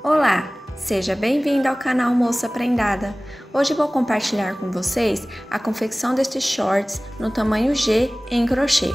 Olá, seja bem-vindo ao canal Moça Prendada. Hoje vou compartilhar com vocês a confecção destes shorts no tamanho G em crochê.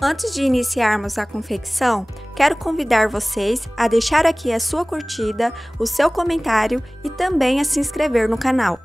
Antes de iniciarmos a confecção, quero convidar vocês a deixar aqui a sua curtida, o seu comentário e também a se inscrever no canal.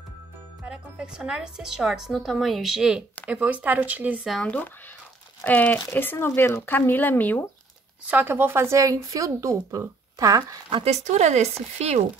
Para confeccionar esses shorts no tamanho G, eu vou estar utilizando é, esse novelo Camila Mil, só que eu vou fazer em fio duplo, tá? A textura desse fio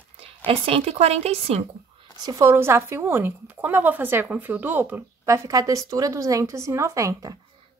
é 145, se for usar fio único. Como eu vou fazer com fio duplo, vai ficar a textura 290,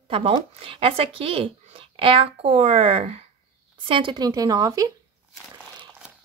tá bom? Essa aqui é a cor 139.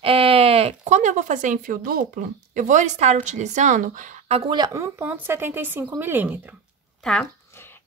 É, como eu vou fazer em fio duplo, eu vou estar utilizando agulha 1.75 milímetro, tá?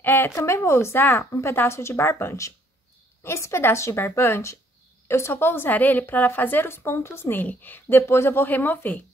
É, também vou usar um pedaço de barbante. Esse pedaço de barbante, eu só vou usar ele para fazer os pontos nele. Depois eu vou remover,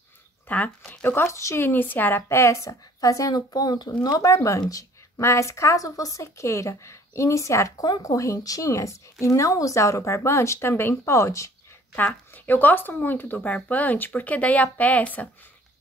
tá? Eu gosto de iniciar a peça fazendo ponto no barbante. Mas caso você queira iniciar com correntinhas e não usar o barbante, também pode, tá? Eu gosto muito do barbante porque daí a peça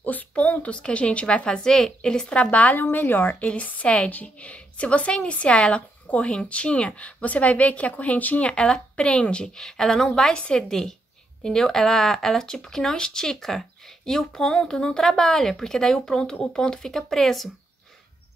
os pontos que a gente vai fazer, eles trabalham melhor, eles cedem. Se você iniciar ela com correntinha, você vai ver que a correntinha, ela prende, ela não vai ceder, entendeu? Ela, ela tipo que não estica. E o ponto não trabalha, porque daí o ponto, o ponto fica preso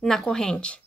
na corrente.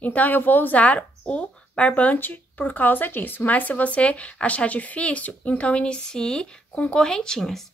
Então, eu vou usar o barbante por causa disso. Mas se você achar difícil, então inicie com correntinhas.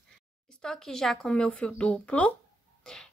Estou aqui já com meu fio duplo,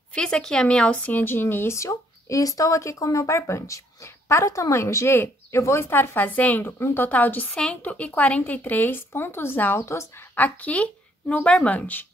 fiz aqui a minha alcinha de início e estou aqui com meu barbante. Para o tamanho G, eu vou estar fazendo um total de 143 pontos altos aqui no barbante.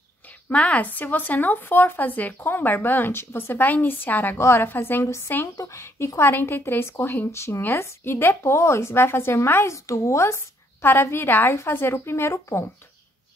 Mas, se você não for fazer com barbante, você vai iniciar agora fazendo 143 correntinhas e depois vai fazer mais duas para virar e fazer o primeiro ponto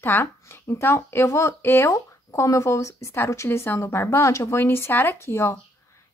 tá? Então, eu vou, eu, como eu vou estar utilizando o barbante, eu vou iniciar aqui, ó.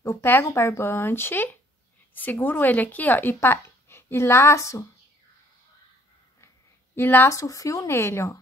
Eu pego o barbante, seguro ele aqui, ó, e, e laço, e laço o fio nele, ó.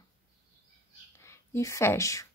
E fecho.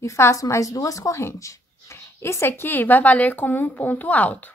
E faço mais duas correntes. Isso aqui vai valer como um ponto alto,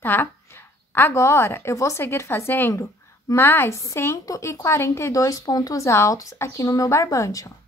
tá? Agora, eu vou seguir fazendo mais 142 pontos altos aqui no meu barbante, ó.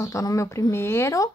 Eu tô no meu primeiro,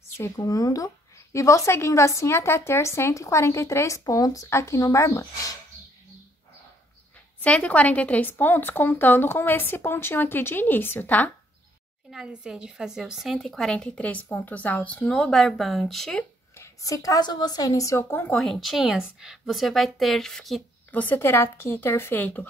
segundo, e vou seguindo assim até ter 143 pontos aqui no barbante. 143 pontos contando com esse pontinho aqui de início, tá? Finalizei de fazer os 143 pontos altos no barbante. Se caso você iniciou com correntinhas, você vai ter que você terá que ter feito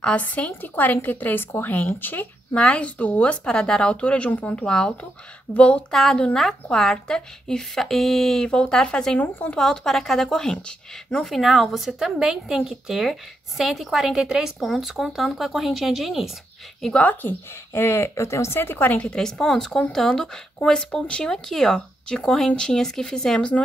as 143 corrente, mais duas para dar a altura de um ponto alto, voltado na quarta e, e, voltar fazendo um ponto alto para cada corrente. No final, você também tem que ter 143 pontos contando com a correntinha de início. Igual aqui, é, eu tenho 143 pontos contando com esse pontinho aqui, ó, de correntinhas que fizemos no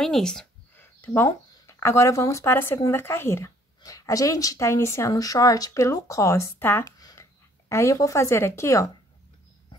início, tá bom? Agora, vamos para a segunda carreira. A gente tá iniciando o short pelo cos, tá? Aí, eu vou fazer aqui, ó,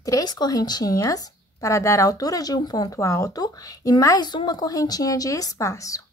três correntinhas para dar a altura de um ponto alto e mais uma correntinha de espaço.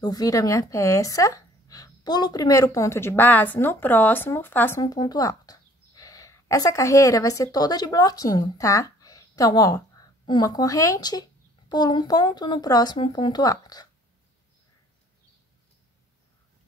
Eu viro a minha peça, pulo o primeiro ponto de base, no próximo faço um ponto alto. Essa carreira vai ser toda de bloquinho, tá? Então, ó, uma corrente, pulo um ponto, no próximo um ponto alto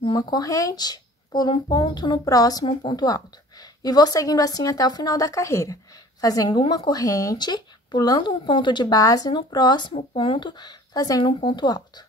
uma corrente, pulo um ponto no próximo ponto alto. E vou seguindo assim até o final da carreira, fazendo uma corrente, pulando um ponto de base no próximo ponto, fazendo um ponto alto.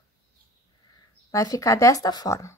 Vai ficar desta forma.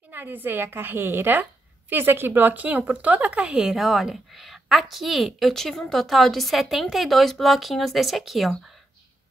Finalizei a carreira, fiz aqui bloquinho por toda a carreira, olha. Aqui eu tive um total de 72 bloquinhos desse aqui, ó,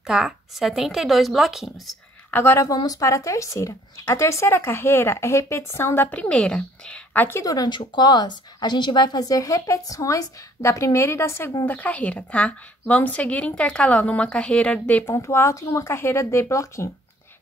tá? 72 bloquinhos. Agora, vamos para a terceira. A terceira carreira é repetição da primeira. Aqui, durante o COS, a gente vai fazer repetições da primeira e da segunda carreira, tá? Vamos seguir intercalando uma carreira de ponto alto e uma carreira de bloquinho,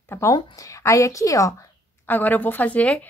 tá bom? Aí, aqui, ó, agora eu vou fazer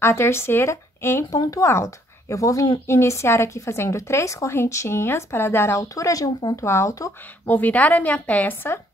a terceira em ponto alto. Eu vou iniciar aqui fazendo três correntinhas para dar a altura de um ponto alto, vou virar a minha peça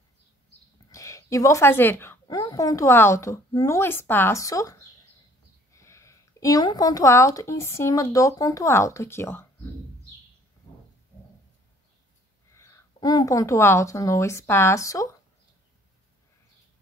e vou fazer um ponto alto no espaço e um ponto alto em cima do ponto alto aqui, ó. Um ponto alto no espaço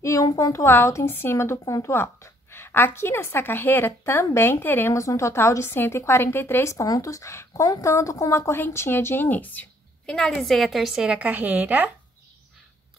e um ponto alto em cima do ponto alto. Aqui nessa carreira também teremos um total de 143 pontos, contando com uma correntinha de início. Finalizei a terceira carreira.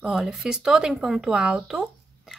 Olha, fiz toda em ponto alto.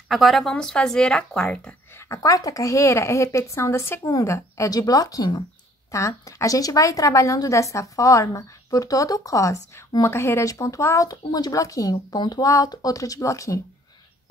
Agora, vamos fazer a quarta. A quarta carreira é repetição da segunda, é de bloquinho, tá? A gente vai trabalhando dessa forma por todo o cos. Uma carreira de ponto alto, uma de bloquinho. Ponto alto, outra de bloquinho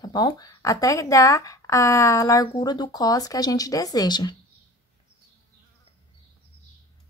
tá bom? Até dar a largura do cos que a gente deseja.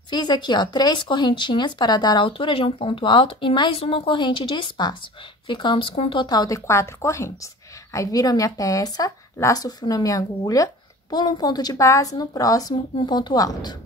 Fiz aqui, ó, três correntinhas para dar a altura de um ponto alto e mais uma corrente de espaço. Ficamos com um total de quatro correntes. Aí, viro a minha peça, laço o fio na minha agulha, pulo um ponto de base, no próximo, um ponto alto.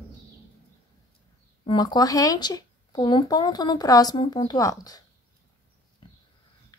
Uma corrente, pulo um ponto, no próximo, um ponto alto.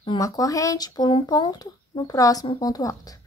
Uma corrente, pulo um ponto, no próximo ponto alto.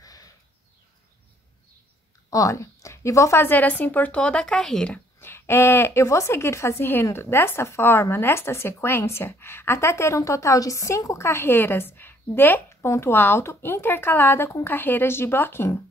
Olha, e vou fazer assim por toda a carreira. É, eu vou seguir fazendo dessa forma, nesta sequência, até ter um total de cinco carreiras de ponto alto intercalada com carreiras de bloquinho,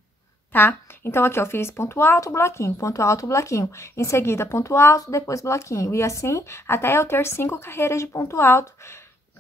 tá? Então, aqui eu fiz ponto alto, bloquinho, ponto alto, bloquinho. Em seguida, ponto alto, depois bloquinho. E assim, até eu ter cinco carreiras de ponto alto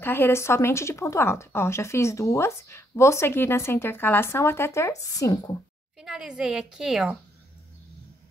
carreiras somente de ponto alto. Ó, já fiz duas, vou seguir nessa intercalação até ter cinco. Finalizei aqui, ó,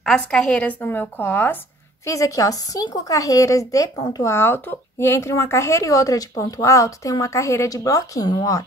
as carreiras do meu cos. Fiz aqui, ó, cinco carreiras de ponto alto e entre uma carreira e outra de ponto alto tem uma carreira de bloquinho, olha.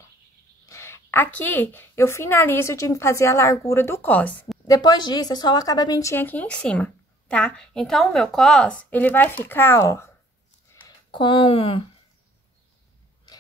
Aqui, eu finalizo de fazer a largura do cos. Depois disso, é só o acabamentinho aqui em cima, tá? Então, o meu cos, ele vai ficar, ó, com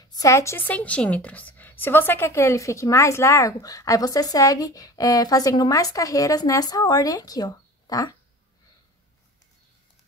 7 centímetros. Se você quer que ele fique mais largo, aí você segue é, fazendo mais carreiras nessa ordem aqui, ó, tá?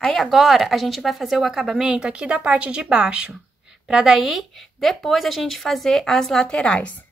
Aí, agora, a gente vai fazer o acabamento aqui da parte de baixo. Pra daí, depois a gente fazer as laterais.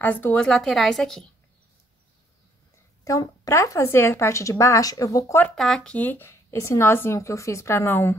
As duas laterais aqui. Então, pra fazer a parte de baixo, eu vou cortar aqui esse nozinho que eu fiz pra não,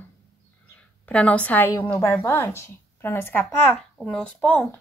pra não sair o meu barbante para não escapar os meus pontos.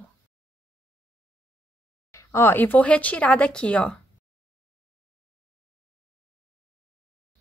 Ó, e vou retirar daqui, ó.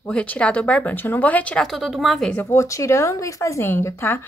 Vou retirar do barbante. Eu não vou retirar tudo de uma vez, eu vou tirando e fazendo, tá?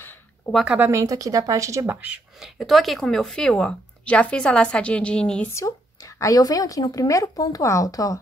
O acabamento aqui da parte de baixo. Eu tô aqui com meu fio, ó, já fiz a laçadinha de início, aí eu venho aqui no primeiro ponto alto, ó.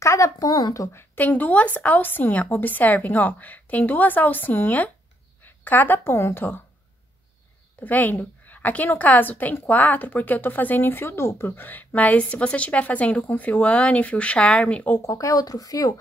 Cada ponto tem duas alcinhas, observem, ó. Tem duas alcinhas cada ponto, ó. Tá vendo? Aqui no caso tem quatro, porque eu tô fazendo em fio duplo. Mas se você estiver fazendo com fio Anne, fio Charme ou qualquer outro fio,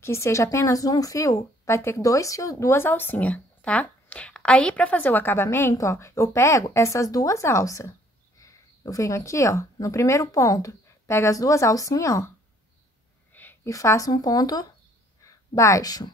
que seja apenas um fio, vai ter dois fios, duas alcinhas, tá? Aí, pra fazer o acabamento, ó, eu pego essas duas alças. Eu venho aqui, ó, no primeiro ponto, pego as duas alcinhas, ó, e faço um ponto baixo.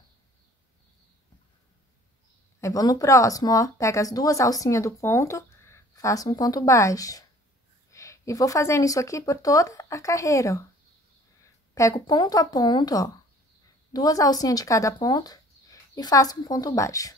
Aí, vou no próximo, ó, pego as duas alcinhas do ponto, faço um ponto baixo. E vou fazendo isso aqui por toda a carreira, ó. Pego ponto a ponto, ó, duas alcinhas de cada ponto e faço um ponto baixo.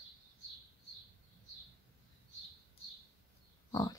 Olha.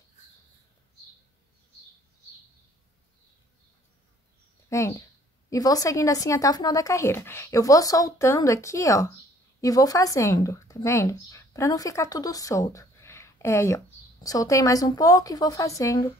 Vendo? E vou seguindo assim até o final da carreira. Eu vou soltando aqui, ó, e vou fazendo, tá vendo? Pra não ficar tudo solto. É aí, ó. Soltei mais um pouco e vou fazendo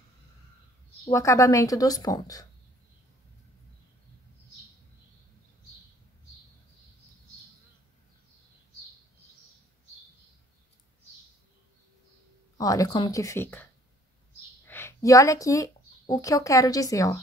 o acabamento dos pontos. Olha como que fica. E olha aqui o que eu quero dizer, ó.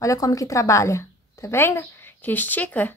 Olha como que trabalha, tá vendo? Que estica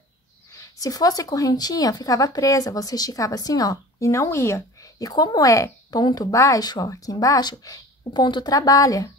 se fosse correntinha, ficava presa, você esticava assim, ó, e não ia. E como é ponto baixo, ó, aqui embaixo, o ponto trabalha,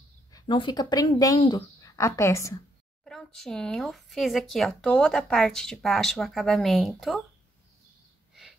não fica prendendo a peça. Prontinho, fiz aqui, ó, toda a parte de baixo o acabamento.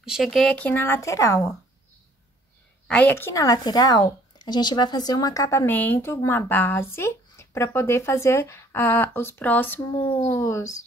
E cheguei aqui na lateral, ó. Aí, aqui na lateral, a gente vai fazer um acabamento, uma base, para poder fazer ah, os próximos,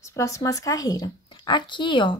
as próximas carreiras. Aqui, ó,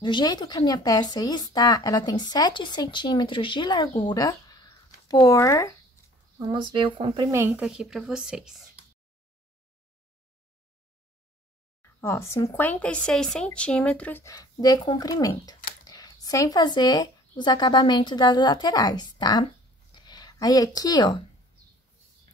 do jeito que a minha peça está, ela tem 7 centímetros de largura por... Vamos ver o comprimento aqui para vocês. Ó, 56 centímetros de comprimento. Sem fazer os acabamentos das laterais, tá? Aí, aqui, ó,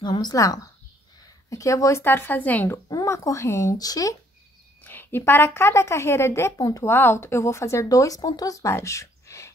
vamos lá, ó. Aqui eu vou estar fazendo uma corrente e para cada carreira de ponto alto, eu vou fazer dois pontos baixos.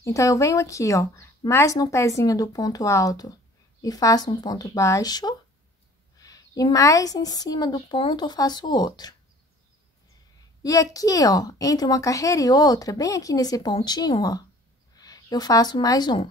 Então, eu venho aqui, ó, mais no pezinho do ponto alto e faço um ponto baixo. E mais em cima do ponto, eu faço outro. E aqui, ó, entre uma carreira e outra, bem aqui nesse pontinho, ó, eu faço mais um.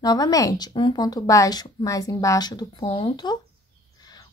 Novamente, um ponto baixo mais embaixo do ponto,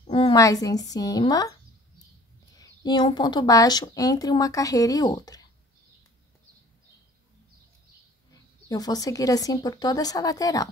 um mais em cima e um ponto baixo entre uma carreira e outra. Eu vou seguir assim por toda essa lateral.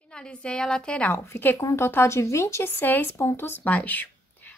Finalizei a lateral, fiquei com um total de 26 pontos baixos.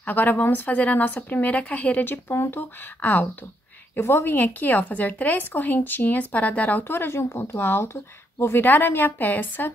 Agora, vamos fazer a nossa primeira carreira de ponto alto. Eu vou vir aqui, ó, fazer três correntinhas para dar altura de um ponto alto, vou virar a minha peça,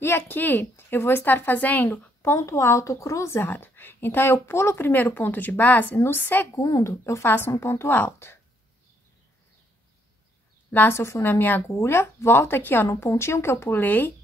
e aqui eu vou estar fazendo ponto alto cruzado. Então, eu pulo o primeiro ponto de base, no segundo eu faço um ponto alto. Laço o fio na minha agulha, volto aqui, ó, no pontinho que eu pulei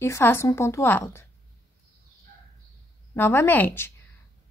e faço um ponto alto. Novamente,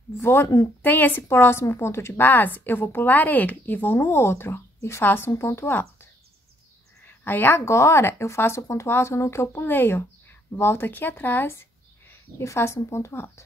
Vou, tem esse próximo ponto de base, eu vou pular ele e vou no outro, e faço um ponto alto. Aí, agora, eu faço o ponto alto no que eu pulei, ó. Volto aqui atrás e faço um ponto alto.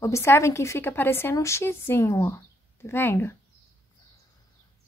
Observem que fica parecendo um xizinho, ó. Tá vendo?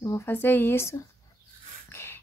Eu vou fazer isso.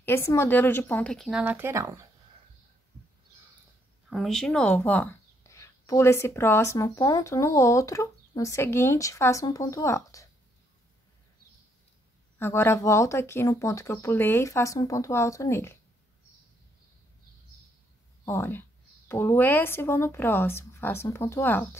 Esse modelo de ponto aqui na lateral. Vamos de novo, ó. Pula esse próximo ponto no outro no seguinte, faço um ponto alto. Agora, volto aqui no ponto que eu pulei e faço um ponto alto nele. Olha, pulo esse e vou no próximo, faço um ponto alto.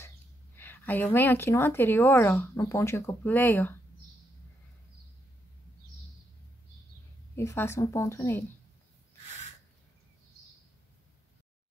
Aí, eu venho aqui no anterior, ó, no pontinho que eu pulei, ó. E faço um ponto nele.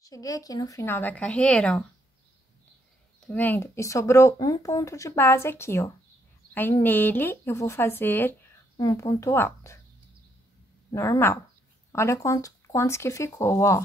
Cheguei aqui no final da carreira, ó. Vendo? E sobrou um ponto de base aqui, ó. Aí, nele, eu vou fazer um ponto alto. Normal. Olha quanto, quantos que ficou, ó.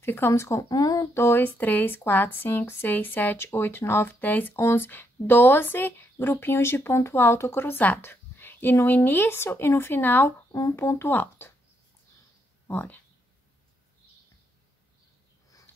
Ficamos com um, dois, três, quatro, cinco, seis, sete, oito, nove, dez, onze, doze grupinhos de ponto alto cruzado. E no início e no final, um ponto alto. Olha.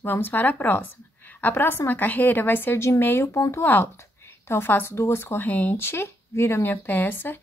Vamos para a próxima. A próxima carreira vai ser de meio ponto alto. Então, eu faço duas correntes, viro a minha peça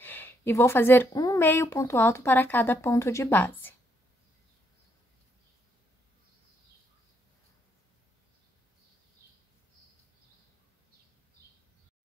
e vou fazer um meio ponto alto para cada ponto de base.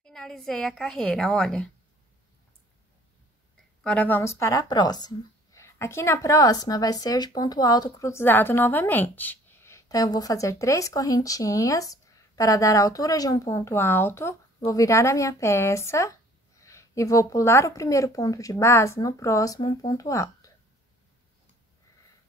Finalizei a carreira, olha. Agora, vamos para a próxima. Aqui na próxima, vai ser de ponto alto cruzado novamente. Então, eu vou fazer três correntinhas para dar a altura de um ponto alto, vou virar a minha peça e vou pular o primeiro ponto de base no próximo um ponto alto.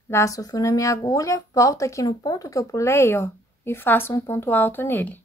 Laço o fio na minha agulha, volto aqui no ponto que eu pulei, ó, e faço um ponto alto nele.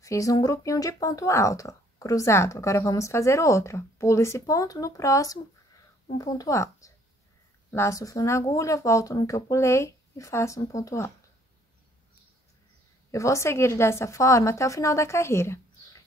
Fiz um grupinho de ponto alto, ó, cruzado. Agora, vamos fazer outro, ó. Pulo esse ponto, no próximo, um ponto alto. Laço o fio na agulha, volto no que eu pulei e faço um ponto alto. Eu vou seguir dessa forma até o final da carreira.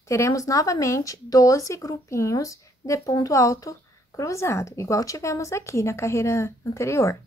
Teremos novamente 12 grupinhos de ponto alto cruzado, igual tivemos aqui na carreira anterior.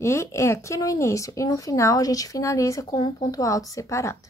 E é aqui no início e no final, a gente finaliza com um ponto alto separado.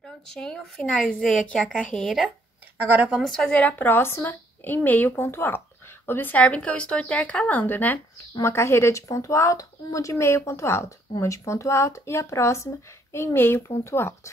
Prontinho, finalizei aqui a carreira. Agora, vamos fazer a próxima em meio ponto alto. Observem que eu estou intercalando, né? Uma carreira de ponto alto, uma de meio ponto alto, uma de ponto alto e a próxima em meio ponto alto.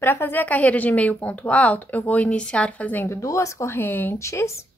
Para fazer a carreira de meio ponto alto, eu vou iniciar fazendo duas correntes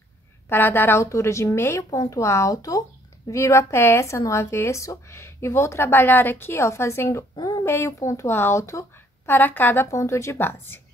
para dar a altura de meio ponto alto, viro a peça no avesso e vou trabalhar aqui, ó, fazendo um meio ponto alto para cada ponto de base.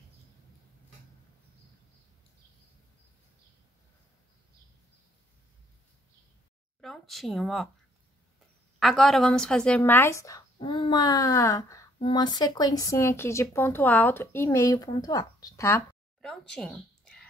Prontinho, ó. Agora, vamos fazer mais uma, uma sequencinha aqui de ponto alto e meio ponto alto, tá? Prontinho.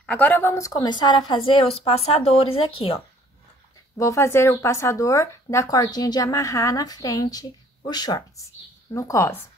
Agora, vamos começar a fazer os passadores aqui, ó. Vou fazer o passador da cordinha de amarrar na frente os shorts, no cos.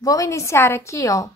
Vou iniciar aqui, ó.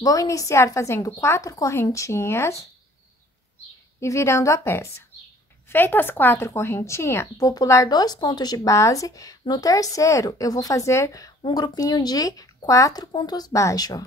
Vou iniciar fazendo quatro correntinhas e virando a peça. Feitas as quatro correntinhas, vou pular dois pontos de base. No terceiro, eu vou fazer um grupinho de quatro pontos baixos, ó.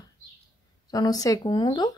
Então, no segundo,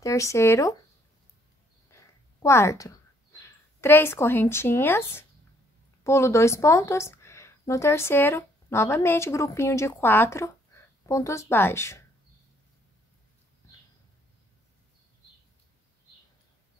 terceiro, quarto. Três correntinhas, pulo dois pontos. No terceiro, novamente, grupinho de quatro pontos baixos.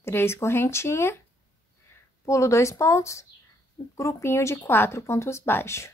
Três correntinhas pulo dois pontos, grupinho de quatro pontos baixos.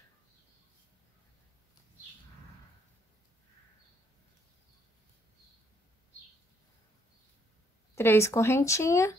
Três correntinhas.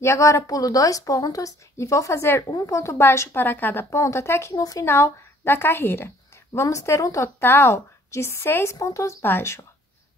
E agora, pulo dois pontos e vou fazer um ponto baixo para cada ponto até que no final da carreira. Vamos ter um total de seis pontos baixos.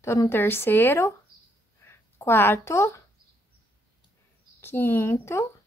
Tô no terceiro, quarto, quinto,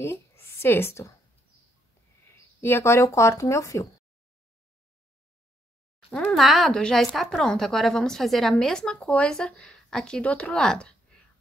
e sexto. E agora eu corto meu fio. Um lado já está pronto, agora vamos fazer a mesma coisa aqui do outro lado.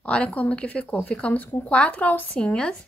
Olha como que ficou. Ficamos com quatro alcinhas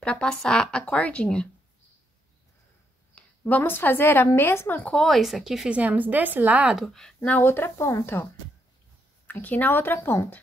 para passar a cordinha. Vamos fazer a mesma coisa que fizemos desse lado na outra ponta, ó. Aqui na outra ponta,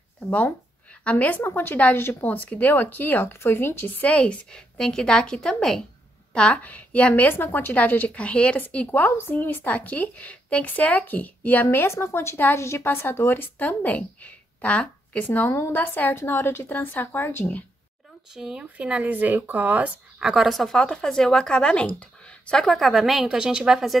tá bom? A mesma quantidade de pontos que deu aqui, ó, que foi 26, tem que dar aqui também, tá? E a mesma quantidade de carreiras, igualzinho está aqui, tem que ser aqui. E a mesma quantidade de passadores também, tá? Porque senão não dá certo na hora de trançar a cordinha. Prontinho, finalizei o cos. Agora só falta fazer o acabamento. Só que o acabamento a gente vai fazer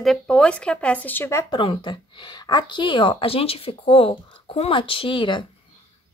depois que a peça estiver pronta. Aqui, ó, a gente ficou com uma tira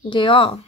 de, ó,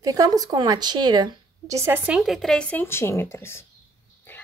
Ficamos com uma tira de 63 centímetros.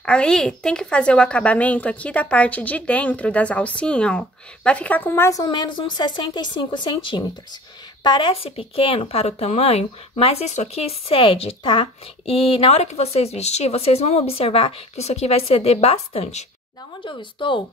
Aí, tem que fazer o acabamento aqui da parte de dentro das alcinhas, ó. Vai ficar com mais ou menos uns 65 centímetros. Parece pequeno para o tamanho, mas isso aqui cede, tá? E na hora que vocês vestir, vocês vão observar que isso aqui vai ceder bastante. Da onde eu estou,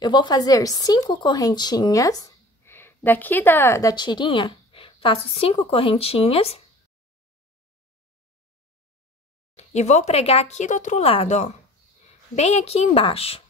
eu vou fazer cinco correntinhas. Daqui da, da tirinha, faço cinco correntinhas E vou pregar aqui do outro lado, ó. Bem aqui embaixo.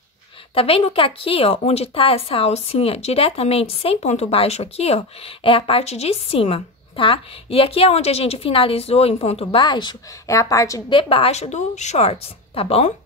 Tá vendo que aqui, ó, onde tá essa alcinha diretamente, sem ponto baixo aqui, ó, é a parte de cima, tá? E aqui é onde a gente finalizou em ponto baixo, é a parte de baixo do shorts, tá bom?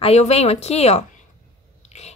Aí, eu venho aqui, ó,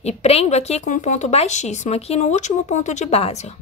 e prendo aqui com um ponto baixíssimo, aqui no último ponto de base, ó.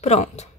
Pronto.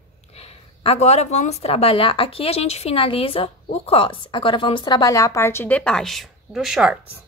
Agora, vamos trabalhar... Aqui a gente finaliza o cos. Agora, vamos trabalhar a parte de baixo do shorts.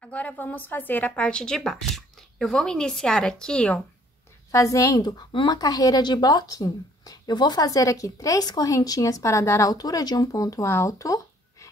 Agora, vamos fazer a parte de baixo. Eu vou iniciar aqui, ó, fazendo uma carreira de bloquinho. Eu vou fazer aqui três correntinhas para dar a altura de um ponto alto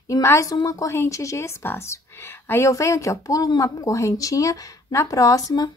e mais uma corrente de espaço. Aí, eu venho aqui, ó, pulo uma correntinha, na próxima,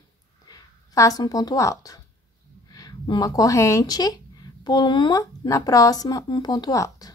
faço um ponto alto. Uma corrente pulo uma, na próxima, um ponto alto.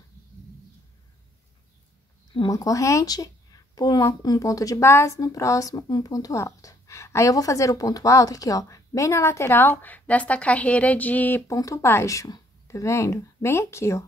Uma corrente, pulo uma, um ponto de base, no próximo, um ponto alto. Aí, eu vou fazer o ponto alto aqui, ó, bem na lateral desta carreira de ponto baixo, tá vendo? Bem aqui, ó,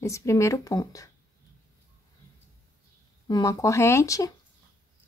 nesse primeiro ponto. uma corrente,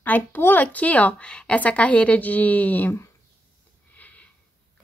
aí pula aqui, ó, essa carreira de,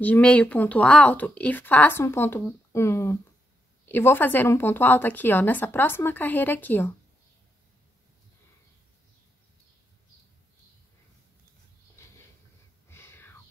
de meio ponto alto e faço um ponto, um, e vou fazer um ponto alto aqui, ó, nessa próxima carreira aqui, ó.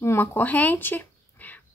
Uma corrente,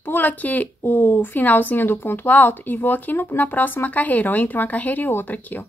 pula aqui o finalzinho do ponto alto e vou aqui no, na próxima carreira, ó, entre uma carreira e outra aqui, ó.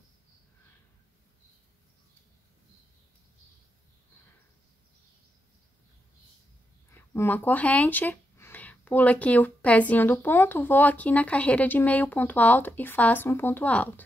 Uma corrente, pula aqui o pezinho do ponto, vou aqui na carreira de meio ponto alto e faço um ponto alto.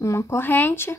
Uma corrente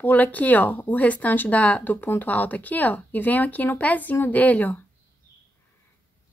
Pula aqui, ó, o restante da, do ponto alto aqui, ó, e venho aqui no pezinho dele, ó.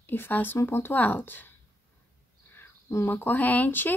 E faço um ponto alto. Uma corrente.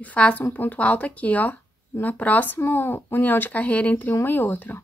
E faço um ponto alto aqui, ó, na próxima união de carreira entre uma e outra.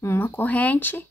Uma corrente,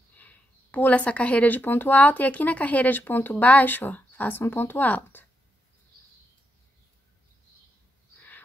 pula essa carreira de ponto alto e aqui na carreira de ponto baixo, ó, faço um ponto alto.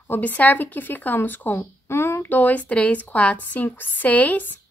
Observe que ficamos com um, dois, três, quatro, cinco, seis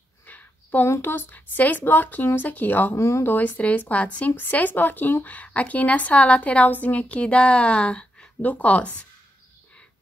pontos, seis bloquinhos aqui, ó. Um, dois, três, quatro, cinco, seis bloquinhos aqui nessa lateralzinha aqui da, do cos,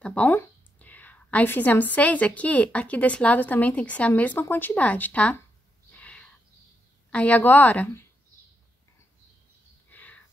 tá bom? Aí, fizemos seis aqui, aqui desse lado também tem que ser a mesma quantidade, tá? Aí, agora,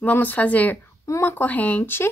Vamos fazer uma corrente,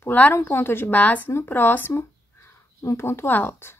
pular um ponto de base, no próximo, um ponto alto.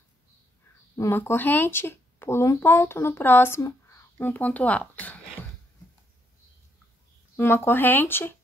Uma corrente, pulo um ponto, no próximo, um ponto alto. Uma corrente,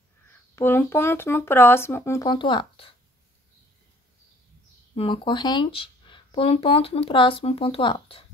pulo um ponto, no próximo, um ponto alto. Uma corrente, pulo um ponto, no próximo, ponto alto.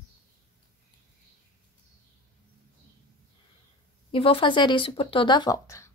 E vou fazer isso por toda a volta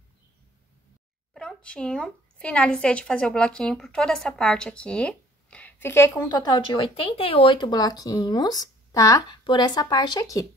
prontinho. Finalizei de fazer o bloquinho por toda essa parte aqui. Fiquei com um total de 88 bloquinhos, tá? Por essa parte aqui.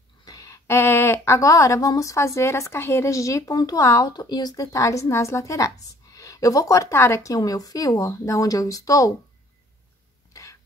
É, agora, vamos fazer as carreiras de ponto alto e os detalhes nas laterais. Eu vou cortar aqui o meu fio, ó, da onde eu estou,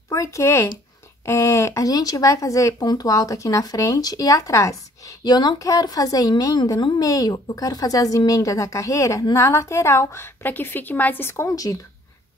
porque é, a gente vai fazer ponto alto aqui na frente e atrás. E eu não quero fazer emenda no meio, eu quero fazer as emendas da carreira na lateral, para que fique mais escondido,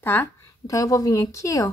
tá? Então, eu vou vir aqui, ó,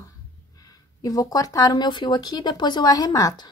e vou cortar o meu fio aqui, depois eu arremato.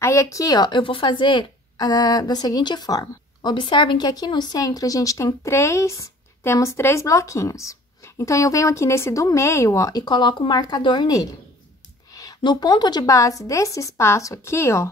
Aí, aqui, ó, eu vou fazer uh, da seguinte forma. Observem que aqui no centro a gente tem três, temos três bloquinhos. Então, eu venho aqui nesse do meio, ó, e coloco o um marcador nele. No ponto de base desse espaço aqui, ó,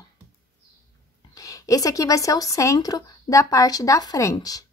esse aqui vai ser o centro da parte da frente,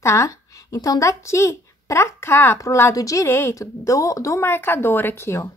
tá? Então, daqui pra cá, pro lado direito do, do marcador aqui, ó,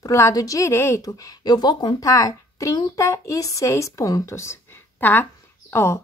pro lado direito, eu vou contar 36 pontos, tá? Ó,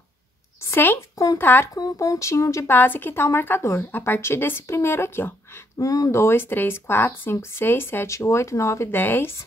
sem contar com um pontinho de base que tá o marcador, a partir desse primeiro aqui, ó. 1, 2, 3, 4, 5, 6, 7, 8, 9, 10,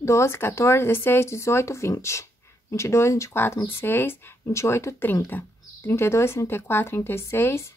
12, 14, 16, 18, 20, 22, 24, 26, 28, 30, 32, 34, 36.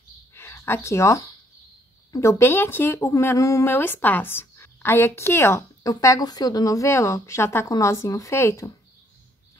Aqui, ó. Deu bem aqui meu, no meu espaço. Aí, aqui, ó, eu pego o fio do novelo, ó, que já tá com o nozinho feito,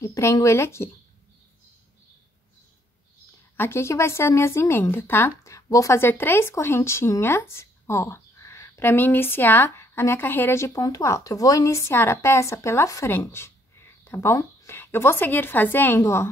e prendo ele aqui. Aqui que vai ser as minhas emendas, tá? Vou fazer três correntinhas, ó, pra me iniciar a minha carreira de ponto alto. Eu vou iniciar a peça pela frente, tá bom? Eu vou seguir fazendo, ó,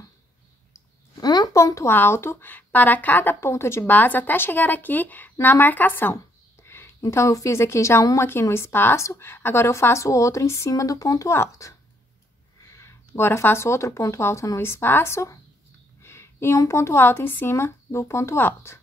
um ponto alto para cada ponto de base até chegar aqui na marcação. Então, eu fiz aqui já um aqui no espaço, agora eu faço outro em cima do ponto alto. Agora, faço outro ponto alto no espaço e um ponto alto em cima do ponto alto.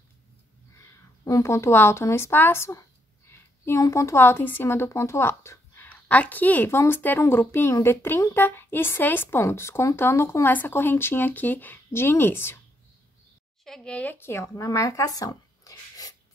Um ponto alto no espaço e um ponto alto em cima do ponto alto. Aqui, vamos ter um grupinho de 36 pontos, contando com essa correntinha aqui de início. Cheguei aqui, ó, na marcação.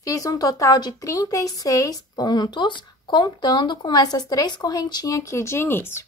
Fiz um total de 36 pontos, contando com essas três correntinhas aqui de início.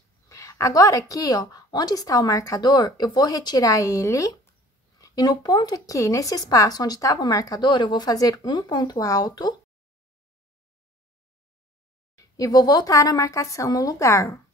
Agora, aqui, ó, onde está o marcador, eu vou retirar ele. E no ponto aqui, nesse espaço onde estava o marcador, eu vou fazer um ponto alto. E vou voltar a marcação no lugar.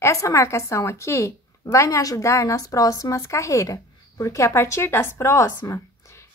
Essa marcação aqui vai me ajudar nas próximas carreiras, porque a partir das próximas,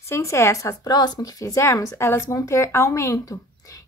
sem ser essas próximas que fizermos, elas vão ter aumento.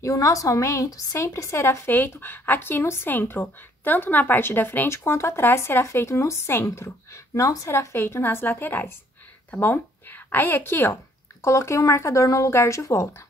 E o nosso aumento sempre será feito aqui no centro, tanto na parte da frente quanto atrás será feito no centro, não será feito nas laterais, tá bom? Aí aqui, ó, coloquei um marcador no lugar de volta.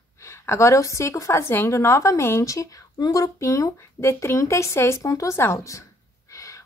Agora eu sigo fazendo novamente um grupinho de 36 pontos altos.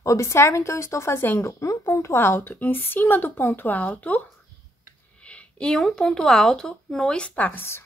Observem que eu estou fazendo um ponto alto em cima do ponto alto e um ponto alto no espaço.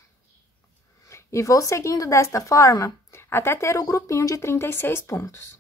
E vou seguindo desta forma até ter o grupinho de 36 pontos.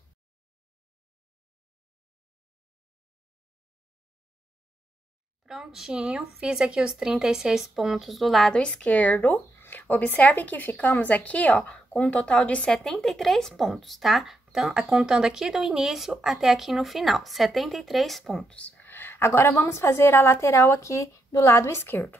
Prontinho, fiz aqui os 36 pontos do lado esquerdo. Observe que ficamos aqui, ó, com um total de 73 pontos, tá? Então, contando aqui do início até aqui no final, 73 pontos. Agora, vamos fazer a lateral aqui do lado esquerdo.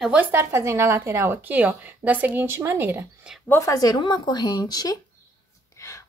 Eu vou estar fazendo a lateral aqui, ó, da seguinte maneira. Vou fazer uma corrente,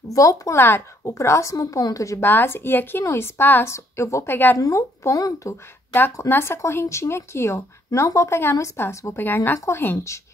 vou pular o próximo ponto de base e aqui no espaço eu vou pegar no ponto da, nessa correntinha aqui, ó. Não vou pegar no espaço, vou pegar na corrente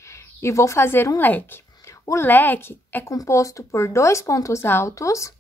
e vou fazer um leque. O leque é composto por dois pontos altos,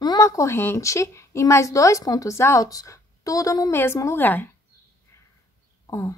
uma corrente e mais dois pontos altos, tudo no mesmo lugar. Ó.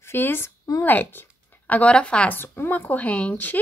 Fiz um leque. Agora, faço uma corrente,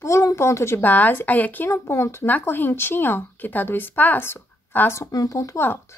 pulo um ponto de base, aí aqui no ponto, na correntinha, ó, que tá do espaço, faço um ponto alto.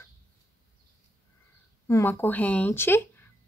Uma corrente,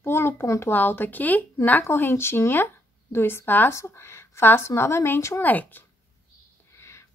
pulo o ponto alto aqui, na correntinha do espaço, faço novamente um leque.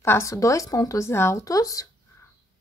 Faço dois pontos altos,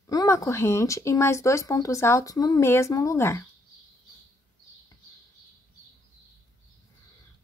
uma corrente e mais dois pontos altos no mesmo lugar.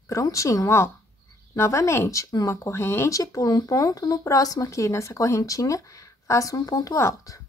Prontinho, ó. Novamente, uma corrente, pulo um ponto, no próximo aqui, nessa correntinha, faço um ponto alto.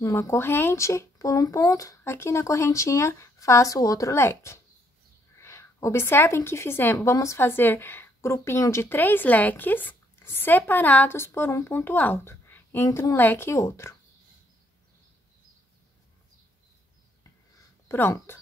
Uma corrente, pulo um ponto, aqui na correntinha, faço outro leque. Observem que fizemos, vamos fazer grupinho de três leques separados por um ponto alto, entre um leque e outro. Pronto.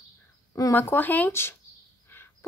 Uma corrente,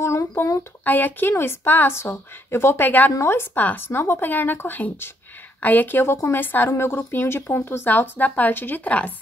pulo um ponto, aí aqui no espaço, ó, eu vou pegar no espaço, não vou pegar na corrente. Aí, aqui eu vou começar o meu grupinho de pontos altos da parte de trás.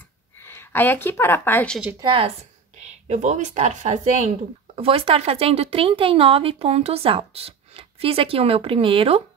Aí, aqui para a parte de trás, eu vou estar fazendo, vou estar fazendo 39 pontos altos. Fiz aqui o meu primeiro,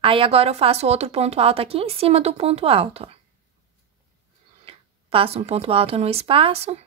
aí agora eu faço outro ponto alto aqui em cima do ponto alto, ó. Faço um ponto alto no espaço,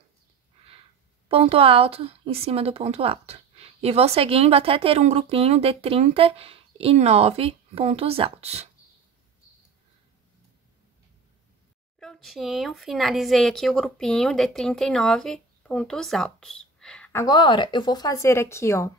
ponto alto em cima do ponto alto e vou seguindo até ter um grupinho de 39 pontos altos. Prontinho, finalizei aqui o grupinho de 39 pontos altos. Agora, eu vou fazer aqui, ó,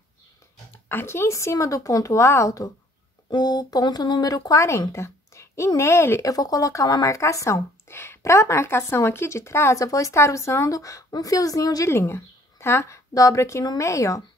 aqui em cima do ponto alto, o ponto número 40. E nele, eu vou colocar uma marcação. Para a marcação aqui de trás, eu vou estar usando um fiozinho de linha, tá? Dobro aqui no meio, ó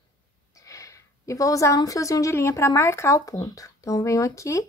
e vou usar um fiozinho de linha para marcar o ponto. Então, venho aqui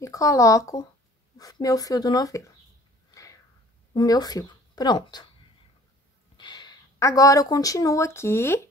e coloco o meu fio do novelo. O meu fio. Pronto. Agora, eu continuo aqui.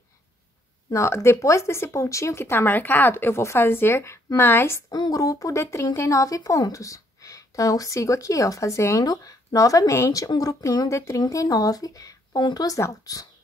Depois desse pontinho que tá marcado, eu vou fazer mais um grupo de 39 pontos. Então, eu sigo aqui, ó, fazendo novamente um grupinho de 39 pontos altos.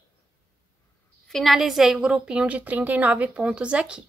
Finalizei o grupinho de 39 pontos aqui.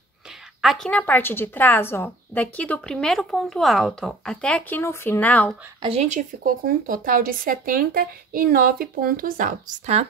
Aqui na parte de trás, ó, daqui do primeiro ponto alto, ó, até aqui no final, a gente ficou com um total de 79 pontos altos, tá?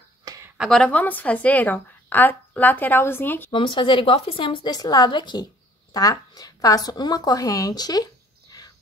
Agora, vamos fazer, ó, a lateralzinha aqui. Vamos fazer igual fizemos desse lado aqui, tá? Faço uma corrente,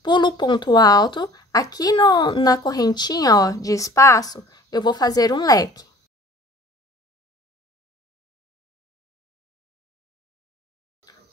pulo o ponto alto, aqui no, na correntinha, ó, de espaço, eu vou fazer um leque.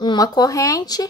Uma corrente,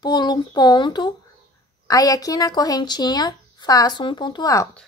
pulo um ponto, aí aqui na correntinha faço um ponto alto.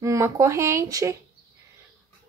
Uma corrente,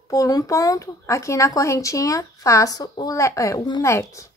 pulo um ponto, aqui na correntinha faço o le é, um leque.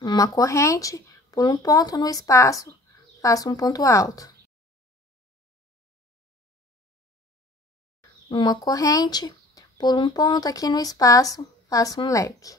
Uma corrente, pulo um ponto no espaço, faço um ponto alto. Uma corrente, pulo um ponto aqui no espaço, faço um leque.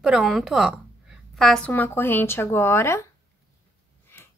Pronto, ó. Faço uma corrente agora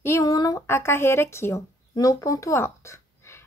e uno a carreira aqui, ó, no ponto alto.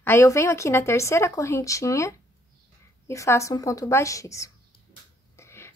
Aí, eu venho aqui na terceira correntinha e faço um ponto baixíssimo.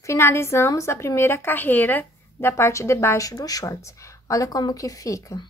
Finalizamos a primeira carreira da parte de baixo do shorts. Olha como que fica.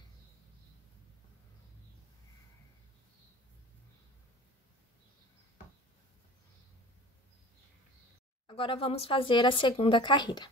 Agora, vamos fazer a segunda carreira.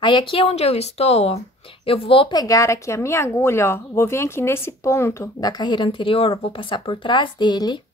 Aí, aqui onde eu estou, ó, eu vou pegar aqui a minha agulha, ó, vou vir aqui nesse ponto da carreira anterior, vou passar por trás dele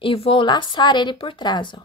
e vou laçar ele por trás, ó.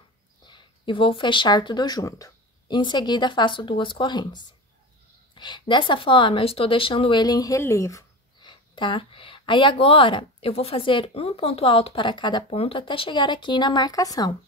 E vou fechar tudo junto. Em seguida, faço duas correntes. Dessa forma, eu estou deixando ele em relevo, tá? Aí, agora, eu vou fazer um ponto alto para cada ponto até chegar aqui na marcação.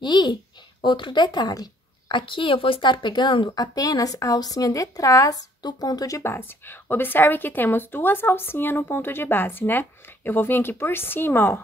E, outro detalhe, aqui eu vou estar pegando apenas a alcinha de trás do ponto de base. Observe que temos duas alcinhas no ponto de base, né? Eu vou vir aqui por cima, ó,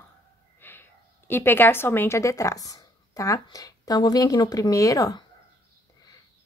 e pegar somente a de trás, tá? Então, eu vou vir aqui no primeiro, ó,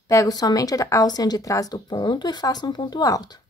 pego somente a alcinha de trás do ponto e faço um ponto alto.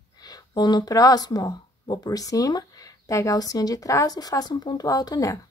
Ou no próximo, ó, vou por cima, pego a alcinha de trás e faço um ponto alto nela.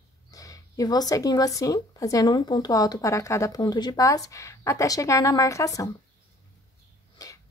E vou seguindo assim, fazendo um ponto alto para cada ponto de base, até chegar na marcação.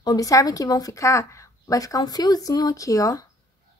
Observe que vão ficar, vai ficar um fiozinho aqui, ó,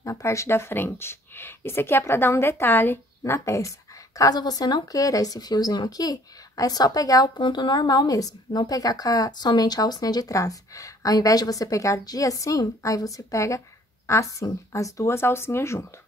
na parte da frente. Isso aqui é para dar um detalhe na peça. Caso você não queira esse fiozinho aqui, é só pegar o ponto normal mesmo, não pegar a, somente a alcinha de trás. Ao invés de você pegar de assim, aí você pega assim, as duas alcinhas junto,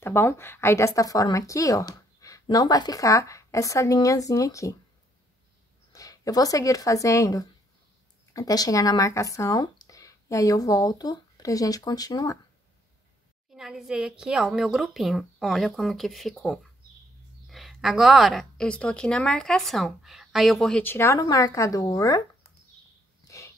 tá bom? Aí, desta forma aqui, ó, não vai ficar essa linhazinha aqui. Eu vou seguir fazendo até chegar na marcação, e aí eu volto pra gente continuar. Finalizei aqui, ó, o meu grupinho. Olha como que ficou. Agora, eu estou aqui na marcação. Aí, eu vou retirar o marcador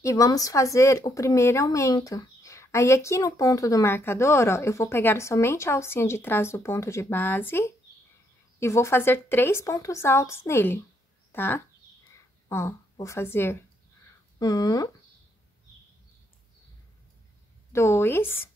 e vamos fazer o primeiro aumento. Aí, aqui no ponto do marcador, ó, eu vou pegar somente a alcinha de trás do ponto de base e vou fazer três pontos altos nele, tá? Ó, vou fazer um, dois,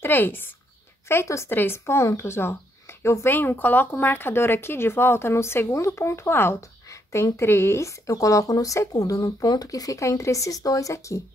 três. Feitos os três pontos, ó, eu venho, coloco o marcador aqui de volta no segundo ponto alto. Tem três, eu coloco no segundo, no ponto que fica entre esses dois aqui.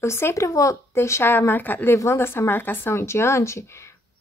Eu sempre vou deixar a marca, levando essa marcação em diante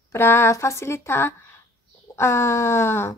para facilitar a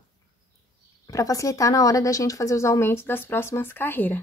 para facilitar na hora da gente fazer os aumentos das próximas carreiras,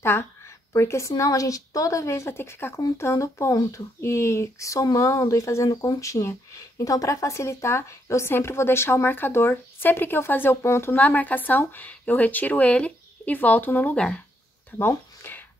tá? Porque senão a gente toda vez vai ter que ficar contando ponto e somando e fazendo continha. Então, para facilitar, eu sempre vou deixar o marcador. Sempre que eu fazer o ponto na marcação, eu retiro ele e volto no lugar, tá bom?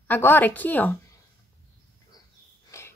Agora, aqui, ó,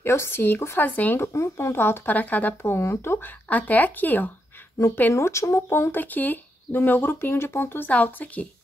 eu sigo fazendo um ponto alto para cada ponto, até aqui, ó, no penúltimo ponto aqui do meu grupinho de pontos altos aqui.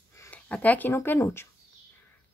Até aqui no penúltimo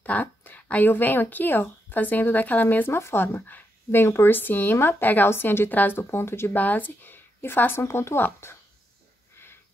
tá? Aí, eu venho aqui, ó, fazendo daquela mesma forma. Venho por cima, pego a alcinha de trás do ponto de base e faço um ponto alto.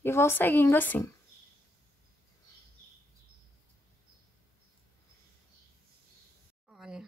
E vou seguindo assim. Olha,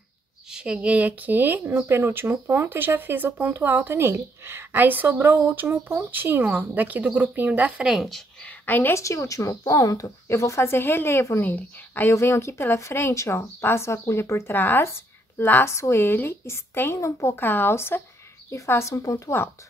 cheguei aqui no penúltimo ponto e já fiz o ponto alto nele. Aí, sobrou o último pontinho, ó, daqui do grupinho da frente. Aí, neste último ponto, eu vou fazer relevo nele. Aí, eu venho aqui pela frente, ó, passo a agulha por trás, laço ele, estendo um pouco a alça e faço um ponto alto.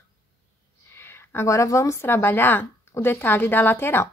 Agora, vamos trabalhar o detalhe da lateral.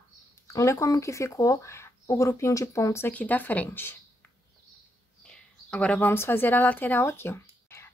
Olha como que ficou o grupinho de pontos aqui da frente. Agora, vamos fazer a lateral aqui, ó.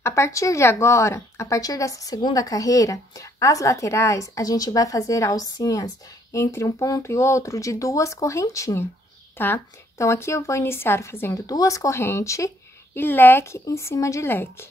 A partir de agora, a partir dessa segunda carreira, as laterais, a gente vai fazer alcinhas entre um ponto e outro de duas correntinhas, tá? Então, aqui eu vou iniciar fazendo duas correntes e leque em cima de leque.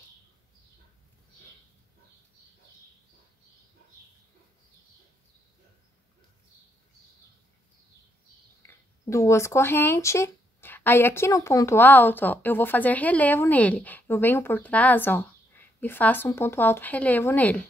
Duas correntes Aí, aqui no ponto alto, ó, eu vou fazer relevo nele. Eu venho por trás, ó, e faço um ponto alto relevo nele.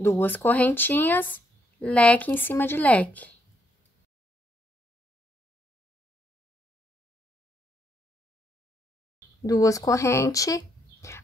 Duas correntinhas, leque em cima de leque. Duas correntes.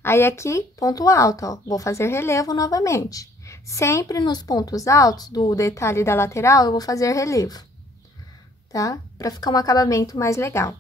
Aí, aqui, ponto alto, ó, vou fazer relevo novamente. Sempre nos pontos altos do detalhe da lateral, eu vou fazer relevo tá? Para ficar um acabamento mais legal.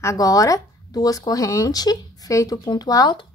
Agora, duas correntes, feito o ponto alto,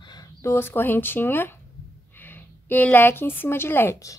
duas correntinhas e leque em cima de leque.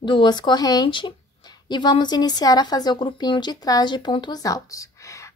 Duas correntes e vamos iniciar a fazer o grupinho de trás de pontos altos.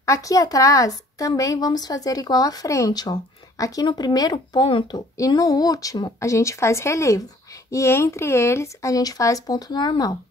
Aqui atrás, também vamos fazer igual à frente, ó. Aqui no primeiro ponto e no último, a gente faz relevo e entre eles a gente faz ponto normal,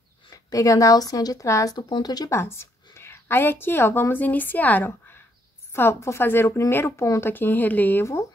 pegando a alcinha de trás do ponto de base. Aí aqui, ó, vamos iniciar, ó. Vou fazer o primeiro ponto aqui em relevo.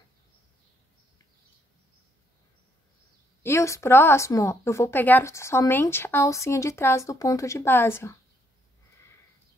E os próximos, ó, eu vou pegar somente a alcinha de trás do ponto de base, ó.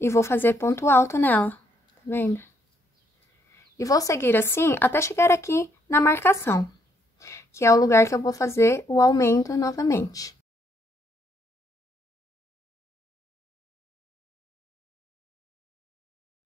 E vou fazer ponto alto nela, tá vendo? E vou seguir assim até chegar aqui na marcação que é o lugar que eu vou fazer o aumento novamente.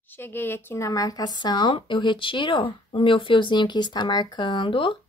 Cheguei aqui na marcação, eu retiro o meu fiozinho que está marcando.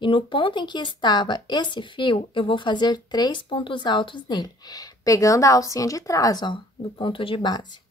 E no ponto em que estava esse fio, eu vou fazer três pontos altos nele. Pegando a alcinha de trás, ó, do ponto de base.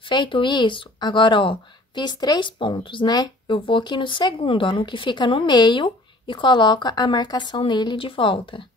Feito isso, agora, ó, Fiz três pontos, né? Eu vou aqui no segundo, ó, no que fica no meio, e coloco a marcação nele de volta.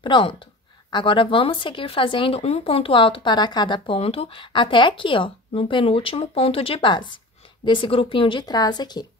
Pronto. Agora, vamos seguir fazendo um ponto alto para cada ponto, até aqui, ó, no penúltimo ponto de base, desse grupinho de trás aqui.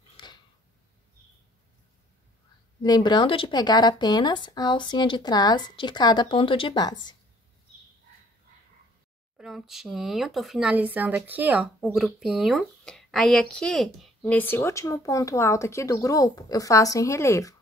Lembrando de pegar apenas a alcinha de trás de cada ponto de base. Prontinho, tô finalizando aqui, ó, o grupinho. Aí, aqui, nesse último ponto alto aqui do grupo, eu faço em relevo.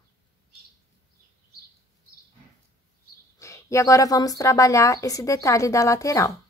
E agora, vamos trabalhar esse detalhe da lateral.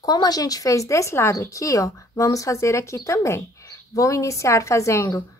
Como a gente fez desse lado aqui, ó, vamos fazer aqui também. Vou iniciar fazendo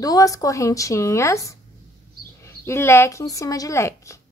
duas correntinhas e leque em cima de leque.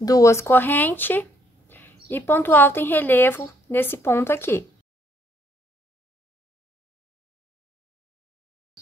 Duas correntes e ponto alto em relevo nesse ponto aqui.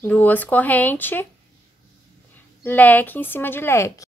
Duas correntes, leque em cima de leque.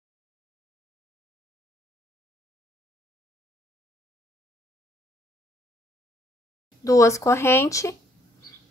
Duas correntes,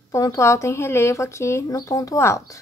ponto alto em relevo aqui no ponto alto.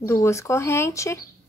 Duas correntes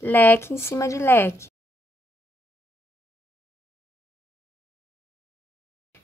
leque em cima de leque.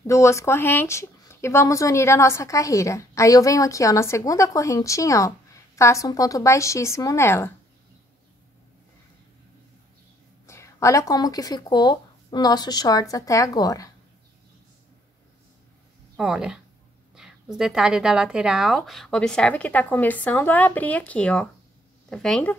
Duas correntes e vamos unir a nossa carreira. Aí, eu venho aqui, ó, na segunda correntinha, ó, faço um ponto baixíssimo nela. Olha como que ficou o nosso shorts até agora. Olha, os detalhes da lateral. Observe que tá começando a abrir aqui, ó. Tá vendo?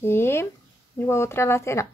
Aqui e a outra lateral.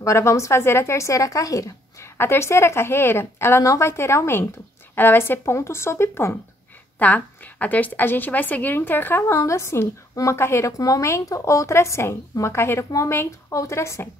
Agora, vamos fazer a terceira carreira. A terceira carreira, ela não vai ter aumento, ela vai ser ponto sobre ponto, tá? A, a gente vai seguir intercalando assim, uma carreira com aumento, outra sem, uma carreira com aumento, outra sem.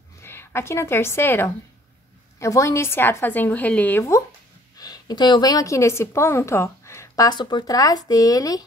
Aqui na terceira, ó, eu vou iniciar fazendo relevo, então, eu venho aqui nesse ponto, ó, passo por trás dele,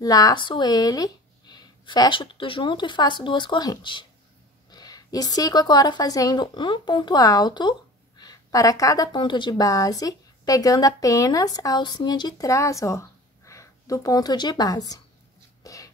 laço ele fecho tudo junto e faço duas correntes. E sigo agora fazendo um ponto alto para cada ponto de base, pegando apenas a alcinha de trás, ó, do ponto de base.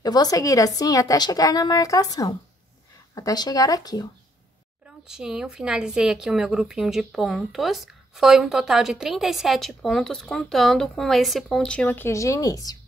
Eu vou seguir assim até chegar na marcação, até chegar aqui, ó. Prontinho, finalizei aqui o meu grupinho de pontos. Foi um total de 37 pontos, contando com esse pontinho aqui de início.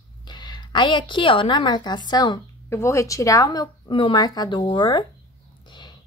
Aí, aqui, ó, na marcação, eu vou retirar o meu, meu marcador.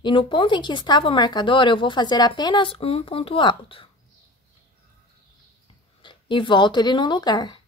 E no ponto em que estava o marcador, eu vou fazer apenas um ponto alto e volto ele no lugar.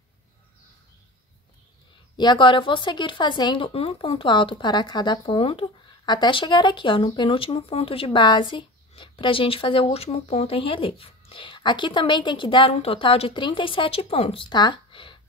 E agora, eu vou seguir fazendo um ponto alto para cada ponto, até chegar aqui, ó, no penúltimo ponto de base, pra gente fazer o último ponto em relevo. Aqui também tem que dar um total de 37 pontos, tá?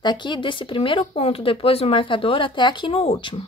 Daqui desse primeiro ponto, depois do marcador, até aqui no último.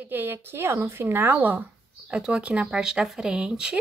Cheguei aqui, ó, no final, ó, eu tô aqui na parte da frente.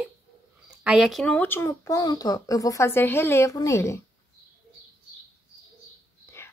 Aí, aqui no último ponto, ó, eu vou fazer relevo nele.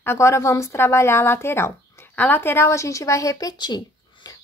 Agora, vamos trabalhar a lateral. A lateral, a gente vai repetir.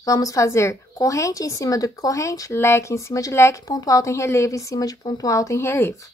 Vamos fazer corrente em cima de corrente, leque em cima de leque, ponto alto em relevo em cima de ponto alto em relevo.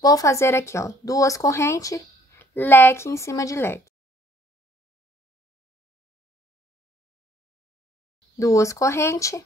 Vou fazer aqui, ó, duas correntes, leque em cima de leque. Duas correntes,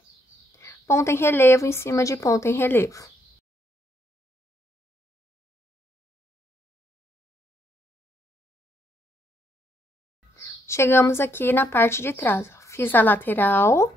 ponta em relevo em cima de ponta em relevo. Chegamos aqui na parte de trás. Fiz a lateral,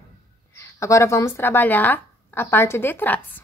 agora vamos trabalhar a parte de trás.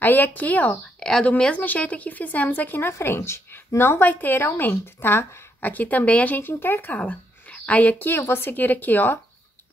Aí, aqui, ó, é do mesmo jeito que fizemos aqui na frente. Não vai ter aumento, tá? Aqui também a gente intercala. Aí, aqui, eu vou seguir aqui, ó,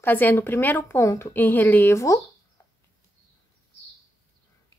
fazendo o primeiro ponto em relevo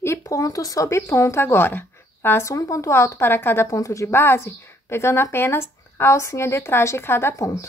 e ponto sobre ponto agora. Faço um ponto alto para cada ponto de base, pegando apenas a alcinha de trás de cada ponto.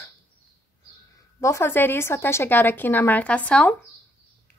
Vou fazer isso até chegar aqui na marcação,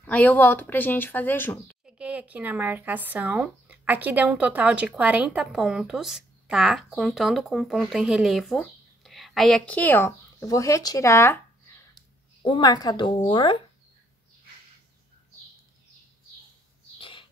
aí eu volto pra gente fazer junto. Cheguei aqui na marcação, aqui deu um total de 40 pontos, tá? Contando com ponto em relevo. Aí, aqui, ó, eu vou retirar o marcador.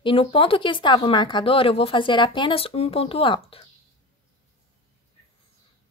E no ponto que estava o marcador, eu vou fazer apenas um ponto alto.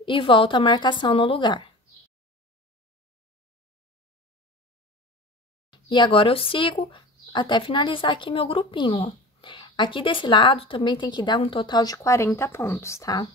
E volto a marcação no lugar. E agora eu sigo até finalizar aqui meu grupinho, ó. Aqui desse lado também tem que dar um total de 40 pontos, tá?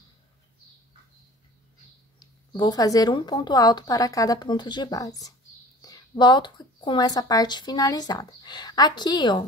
Vou fazer um ponto alto para cada ponto de base volto com essa parte finalizada. Aqui, ó,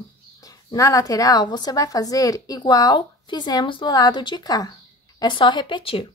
na lateral, você vai fazer igual fizemos do lado de cá. É só repetir.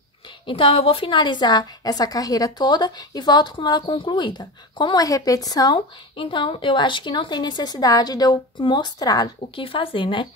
Então, eu vou finalizar essa carreira toda e volto com ela concluída. Como é repetição, então, eu acho que não tem necessidade de eu mostrar o que fazer, né?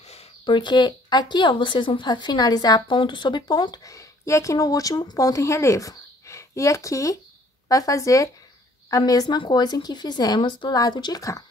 Porque aqui, ó, vocês vão finalizar ponto sobre ponto e aqui no último ponto em relevo. E aqui vai fazer a mesma coisa que fizemos do lado de cá.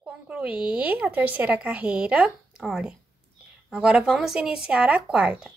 Concluí a terceira carreira, olha. Agora, vamos iniciar a quarta.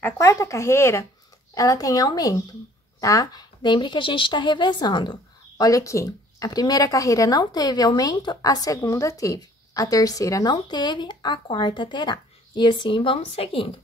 A quarta carreira, ela tem aumento, tá? Lembre que a gente está revezando. Olha aqui, a primeira carreira não teve aumento, a segunda teve. A terceira não teve, a quarta terá. E assim vamos seguindo.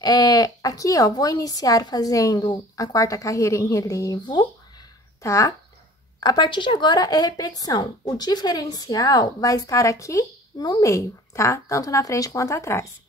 É, aqui, ó, vou iniciar fazendo a quarta carreira em relevo, tá? A partir de agora é repetição. O diferencial vai estar aqui no meio, tá? Tanto na frente quanto atrás.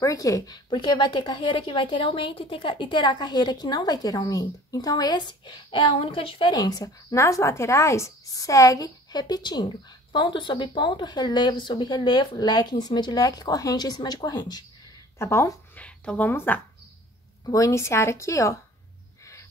Por quê? Porque vai ter carreira que vai ter aumento e, ter, terá carreira que não vai ter aumento. Então, esse é a única diferença. Nas laterais, segue repetindo. Ponto sobre ponto, relevo sobre relevo, leque em cima de leque, corrente em cima de corrente. Tá bom? Então, vamos lá. Vou iniciar aqui, ó,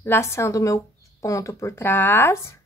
laçando o meu ponto por trás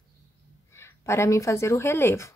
para mim fazer o relevo.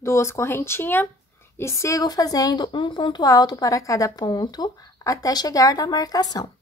Duas correntinhas e sigo fazendo um ponto alto para cada ponto até chegar na marcação.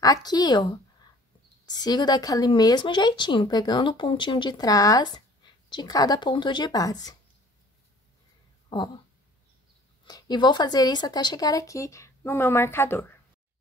Aqui, ó, sigo daquele mesmo jeitinho, pegando o pontinho de trás de cada ponto de base. Ó. E vou fazer isso até chegar aqui no meu marcador.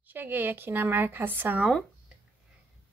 Cheguei aqui na marcação,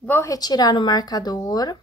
vou retirar o marcador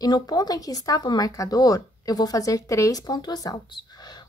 e no ponto em que estava o marcador, eu vou fazer três pontos altos.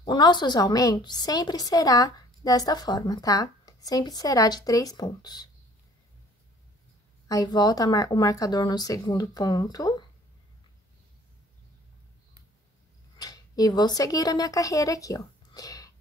O nossos aumentos sempre será desta forma, tá? Sempre será de três pontos. Aí, volta o marcador no segundo ponto. E vou seguir a minha carreira aqui, ó.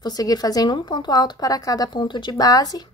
Vou seguir fazendo um ponto alto para cada ponto de base,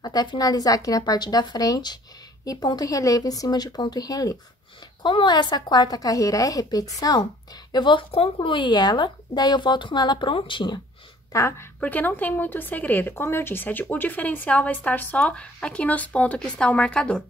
até finalizar aqui na parte da frente, e ponto em relevo em cima de ponto em relevo. Como essa quarta carreira é repetição, eu vou concluir ela, daí eu volto com ela prontinha, tá? Porque não tem muito segredo. Como eu disse, o diferencial vai estar só aqui nos pontos que está o marcador.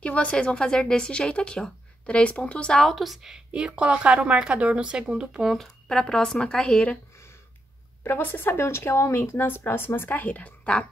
Que vocês vão fazer desse jeito aqui, ó. Três pontos altos e colocar o marcador no segundo ponto para a próxima carreira, para você saber onde que é o aumento nas próximas carreiras, tá?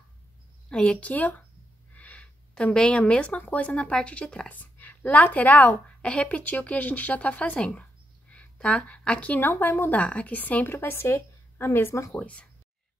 Aí aqui, ó, também a mesma coisa na parte de trás. Lateral é repetir o que a gente já tá fazendo, tá? Aqui não vai mudar, aqui sempre vai ser a mesma coisa.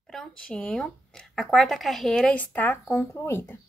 Prontinho, a quarta carreira está concluída.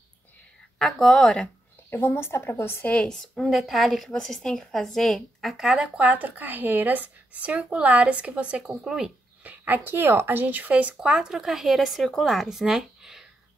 Agora, eu vou mostrar para vocês um detalhe que vocês têm que fazer a cada quatro carreiras circulares que você concluir. Aqui, ó, a gente fez quatro carreiras circulares, né?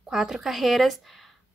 Quatro carreiras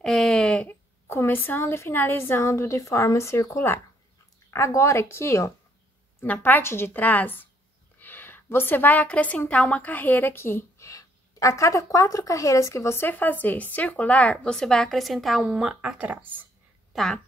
é, começando e finalizando de forma circular. Agora aqui, ó, na parte de trás, você vai acrescentar uma carreira aqui. A cada quatro carreiras que você fazer circular, você vai acrescentar uma atrás, tá?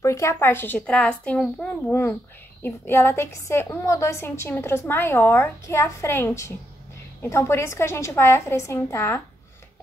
Porque a parte de trás tem um bumbum e ela tem que ser um ou dois centímetros maior que a frente. Então, por isso que a gente vai acrescentar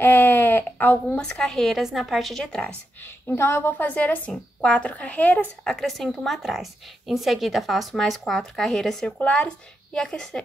é, algumas carreiras na parte de trás. Então, eu vou fazer assim, quatro carreiras, acrescento uma atrás. Em seguida, faço mais quatro carreiras circulares e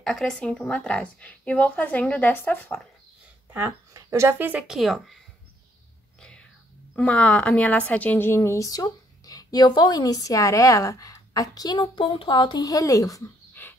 acrescento uma atrás. E vou fazendo desta forma, tá? Eu já fiz aqui, ó, uma, a minha laçadinha de início. E eu vou iniciar ela aqui no ponto alto em relevo.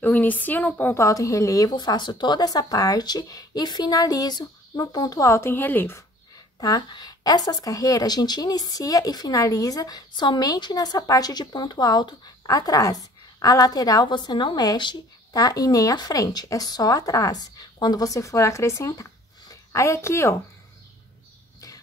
Eu inicio no ponto alto em relevo, faço toda essa parte e finalizo no ponto alto em relevo, tá? Essas carreiras a gente inicia e finaliza somente nessa parte de ponto alto atrás. A lateral você não mexe, tá? E nem a frente, é só atrás, quando você for acrescentar. Aí aqui, ó,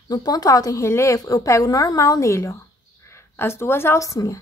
no ponto alto em relevo, eu pego normal nele, ó, as duas alcinhas.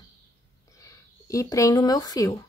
E prendo o meu fio.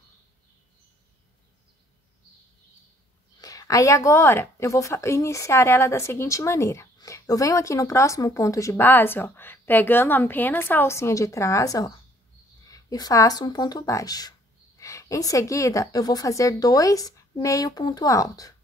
Aí agora, eu vou iniciar ela da seguinte maneira. Eu venho aqui no próximo ponto de base, ó, pegando apenas a alcinha de trás, ó, e faço um ponto baixo. Em seguida, eu vou fazer dois meio ponto alto.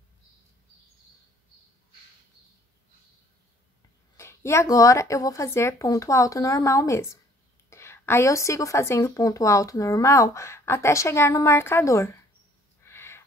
E agora, eu vou fazer ponto alto normal mesmo. Aí, eu sigo fazendo ponto alto normal até chegar no marcador.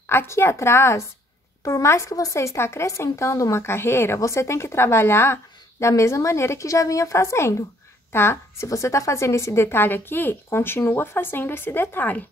Aqui atrás, por mais que você está acrescentando uma carreira, você tem que trabalhar da mesma maneira que já vinha fazendo, tá? Se você está fazendo esse detalhe aqui, continua fazendo esse detalhe,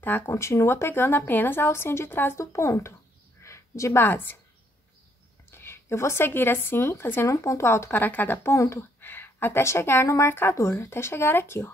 tá? Continua pegando apenas a alcinha de trás do ponto de base. Eu vou seguir assim, fazendo um ponto alto para cada ponto, até chegar no marcador, até chegar aqui, ó.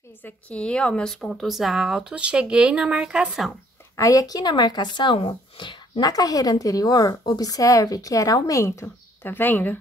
Fiz aqui, ó, meus pontos altos, cheguei na marcação. Aí, aqui na marcação, ó, na carreira anterior, observe que era aumento, tá vendo?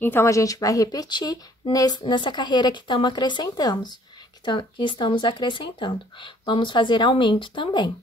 Então, a gente vai repetir nesse, nessa carreira que estamos acrescentando, que, que estamos acrescentando. Vamos fazer aumento também,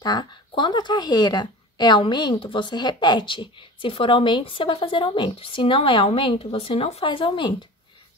tá? Quando a carreira é aumento, você repete. Se for aumento, você vai fazer aumento. Se não é aumento, você não faz aumento,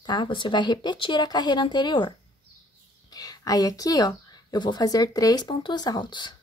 tá? Você vai repetir a carreira anterior. Aí, aqui, ó, eu vou fazer três pontos altos.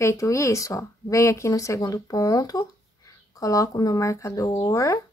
Feito isso, ó, aqui no segundo ponto, coloco o meu marcador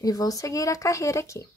e vou seguir a carreira aqui.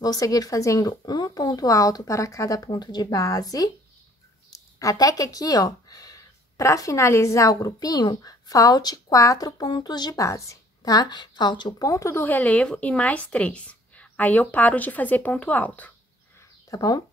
Vou seguir fazendo um ponto alto para cada ponto de base, até que aqui, ó, para finalizar o grupinho, falte quatro pontos de base, tá? Falte o ponto do relevo e mais três. Aí, eu paro de fazer ponto alto, tá bom?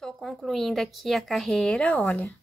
Estou concluindo aqui a carreira, olha.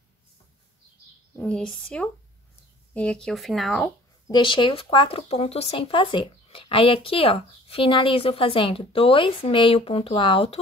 Início. E aqui o final. deixei os quatro pontos sem fazer. Aí, aqui, ó, finalizo fazendo dois meio ponto alto,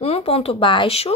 um ponto baixo,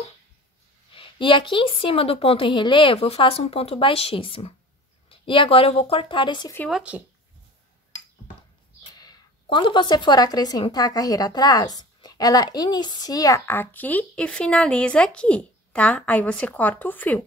e aqui em cima do ponto em relevo, eu faço um ponto baixíssimo. E agora, eu vou cortar esse fio aqui. Quando você for acrescentar a carreira atrás, ela inicia aqui e finaliza aqui, tá? Aí, você corta o fio.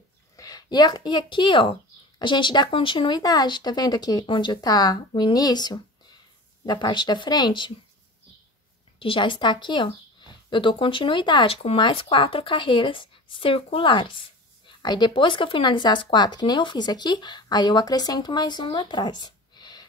E, e aqui, ó, a gente dá continuidade, tá vendo aqui onde tá o início da parte da frente? Que já está aqui, ó. Eu dou continuidade com mais quatro carreiras circulares. Aí, depois que eu finalizar as quatro, que nem eu fiz aqui, aí eu acrescento mais uma atrás,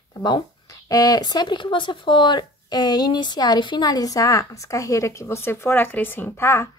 tá bom? É, sempre que você for é, iniciar e finalizar as carreiras que você for acrescentar,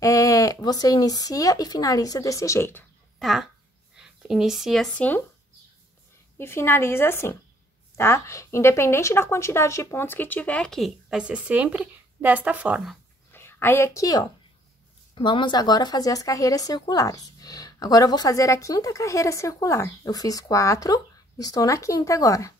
é, você inicia e finaliza desse jeito, tá? Inicia assim e finaliza assim, tá? Independente da quantidade de pontos que tiver aqui, vai ser sempre desta forma. Aí, aqui, ó, vamos agora fazer as carreiras circulares. Agora, eu vou fazer a quinta carreira circular. Eu fiz quatro, estou na quinta agora.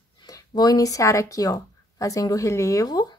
Vou iniciar aqui, ó, fazendo relevo.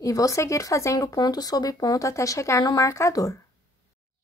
E vou seguir fazendo ponto sobre ponto até chegar no marcador.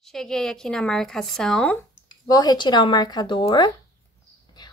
Cheguei aqui na marcação, Vou retirar o marcador.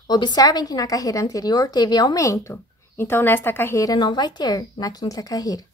Observem que na carreira anterior teve aumento. Então, nesta carreira não vai ter, na quinta carreira.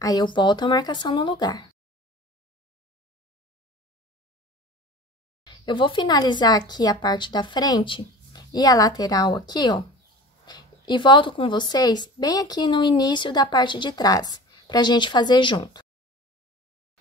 Aí, eu volto a marcação no lugar. Eu vou finalizar aqui a parte da frente e a lateral aqui, ó. E volto com vocês bem aqui no início da parte de trás, pra gente fazer junto.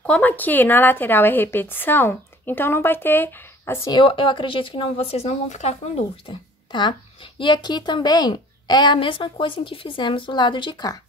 Como aqui na lateral é repetição, então, não vai ter, assim, eu, eu acredito que não, vocês não vão ficar com dúvida, tá? E aqui também é a mesma coisa em que fizemos do lado de cá.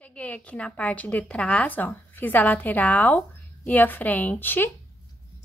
Cheguei aqui na parte de trás, ó, fiz a lateral e a frente.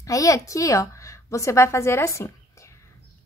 Aí, aqui, ó, você vai fazer assim.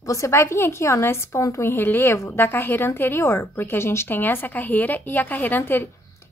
Você vai vir aqui, ó, nesse ponto em relevo da carreira anterior, porque a gente tem essa carreira e a carreira, anteri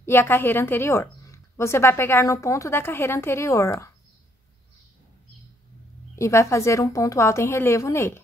e a carreira anterior. Você vai pegar no ponto da carreira anterior, ó e vai fazer um ponto alto em relevo nele.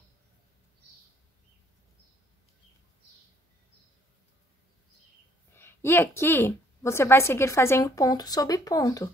E aqui, você vai seguir fazendo ponto sobre ponto,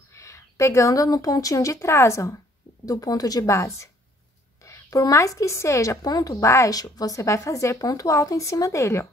pegando no pontinho de trás, ó, do ponto de base. Por mais que seja ponto baixo, você vai fazer ponto alto em cima dele, ó.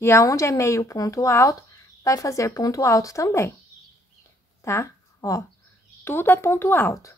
E aonde é meio ponto alto, vai fazer ponto alto também, tá? Ó, tudo é ponto alto.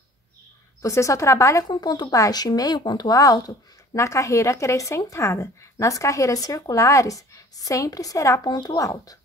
Você só trabalha com ponto baixo e meio ponto alto na carreira acrescentada. Nas carreiras circulares, sempre será ponto alto.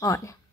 Olha.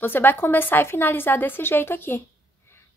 Você vai começar e finalizar desse jeito aqui,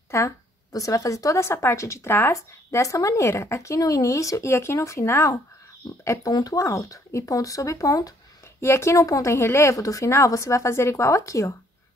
tá? Você vai fazer toda essa parte de trás dessa maneira. Aqui no início e aqui no final é ponto alto e ponto sobre ponto. E aqui no ponto em relevo do final, você vai fazer igual aqui, ó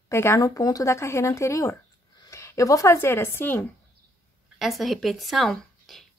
pegar no ponto da carreira anterior. Eu vou fazer assim, essa repetição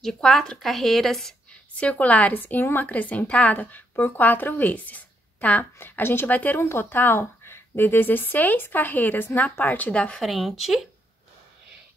de quatro carreiras circulares em uma acrescentada por quatro vezes, tá? A gente vai ter um total de 16 carreiras na parte da frente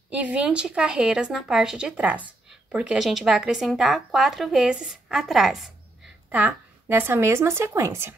e 20 carreiras na parte de trás, porque a gente vai acrescentar quatro vezes atrás, tá? Nessa mesma sequência.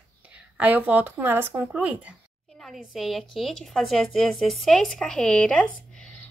Aí eu volto com elas concluídas finalizei aqui de fazer as 16 carreiras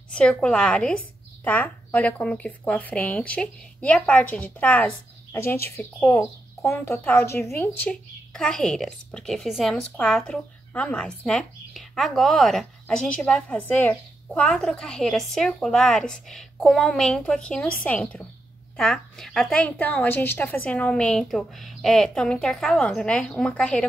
circulares, tá? Olha como que ficou a frente. E a parte de trás, a gente ficou com um total de 20 carreiras, porque fizemos quatro a mais, né? Agora, a gente vai fazer quatro carreiras circulares com aumento aqui no centro, tá? Até então, a gente tá fazendo aumento, estamos é, intercalando, né? Uma carreira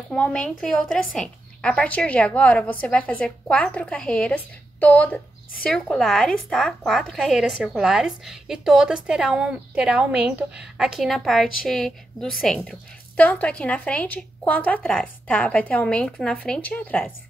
com aumento e outra sem. A partir de agora, você vai fazer quatro carreiras, todas circulares, tá? Quatro carreiras circulares e todas terão, terá aumento aqui na parte do centro. Tanto aqui na frente quanto atrás, tá? Vai ter aumento na frente e atrás.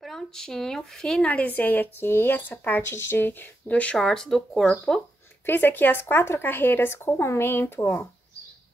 Prontinho, finalizei aqui essa parte de, do short do corpo. Fiz aqui as quatro carreiras com aumento, ó.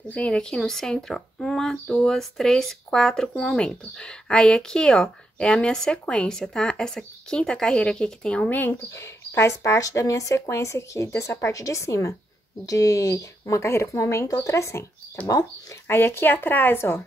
Tá vendo aqui no centro, ó? Uma, duas, três, quatro com aumento. Aí aqui, ó, é a minha sequência, tá? Essa quinta carreira aqui que tem aumento faz parte da minha sequência aqui dessa parte de cima. De uma carreira com aumento, outra sem, tá bom? Aí aqui atrás, ó,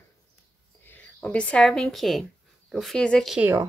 observem que eu fiz aqui, ó,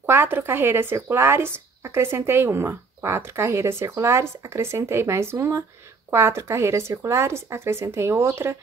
quatro carreiras circulares, acrescentei uma. Quatro carreiras circulares, acrescentei mais uma quatro carreiras circulares, acrescentei outra,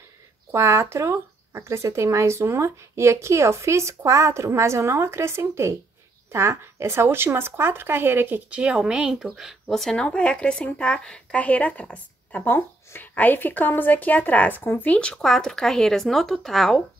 quatro, acrescentei mais uma, e aqui, ó, fiz quatro, mas eu não acrescentei, tá? Essas últimas quatro carreiras aqui de aumento, você não vai acrescentar carreira atrás, tá bom? Aí, ficamos aqui atrás com 24 carreiras no total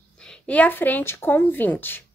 e a frente com 20.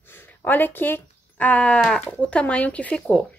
Olha aqui a, o tamanho que ficou,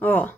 ó.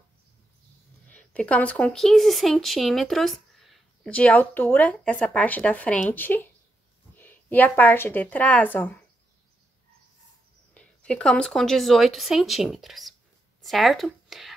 Ficamos com 15 centímetros de altura, essa parte da frente. E a parte de trás, ó, ficamos com 18 centímetros, certo?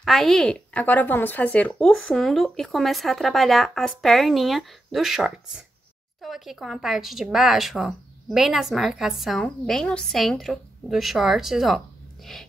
Aí, agora vamos fazer o fundo e começar a trabalhar as perninhas dos shorts. Estou aqui com a parte de baixo, ó, bem nas marcação, bem no centro dos shorts, ó.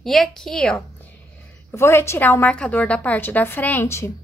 E aqui, ó, eu vou retirar o marcador da parte da frente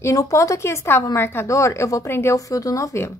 e no ponto que estava o marcador, eu vou prender o fio do novelo.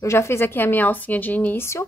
Eu já fiz aqui a minha alcinha de início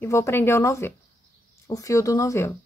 e vou prender o novelo, o fio do novelo.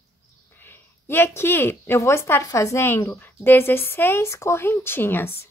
E aqui, eu vou estar fazendo 16 correntinhas.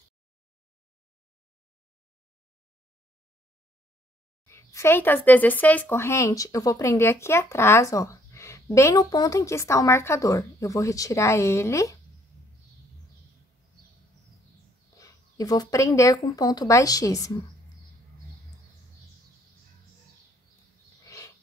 Feitas 16 correntes, eu vou prender aqui atrás, ó, bem no ponto em que está o marcador. Eu vou retirar ele e vou prender com ponto baixíssimo.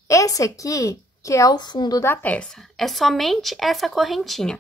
Esse aqui, que é o fundo da peça, é somente essa correntinha,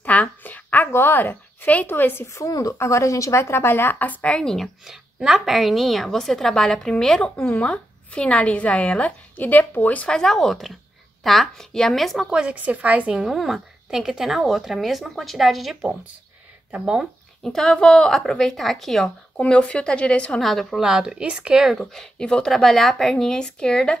tá? Agora, feito esse fundo, agora a gente vai trabalhar as perninhas. Na perninha, você trabalha primeiro uma, finaliza ela e depois faz a outra, tá? E a mesma coisa que você faz em uma, tem que ter na outra, a mesma quantidade de pontos, tá bom? Então, eu vou aproveitar aqui, ó, com o meu fio tá direcionado pro lado esquerdo e vou trabalhar a perninha esquerda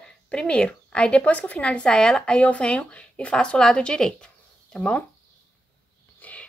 primeiro. Aí, depois que eu finalizar ela, aí eu venho e faço o lado direito, tá bom?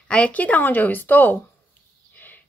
Aí, aqui da onde eu estou,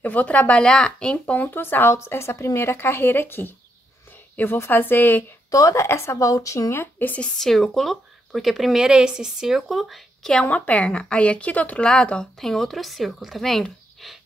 eu vou trabalhar em pontos altos essa primeira carreira aqui. Eu vou fazer toda essa voltinha, esse círculo, porque primeiro é esse círculo, que é uma perna. Aí, aqui do outro lado, ó, tem outro círculo, tá vendo?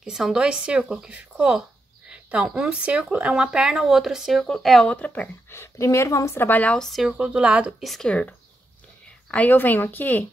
que são dois círculos que ficou. Então, um círculo é uma perna, o outro círculo é a outra perna. Primeiro, vamos trabalhar o círculo do lado esquerdo. Aí, eu venho aqui,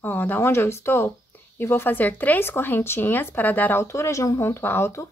ó, da onde eu estou, e vou fazer três correntinhas para dar a altura de um ponto alto.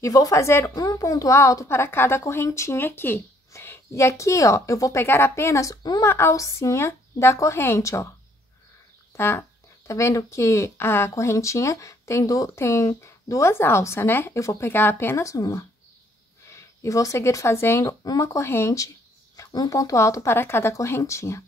E vou fazer um ponto alto para cada correntinha aqui. E aqui, ó, eu vou pegar apenas uma alcinha da corrente, ó, tá? Tá vendo que a correntinha tem, du tem duas alças, né? Eu vou pegar apenas uma. E vou seguir fazendo uma corrente, um ponto alto para cada correntinha.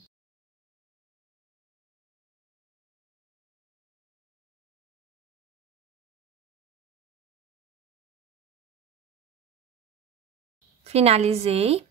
Finalizei.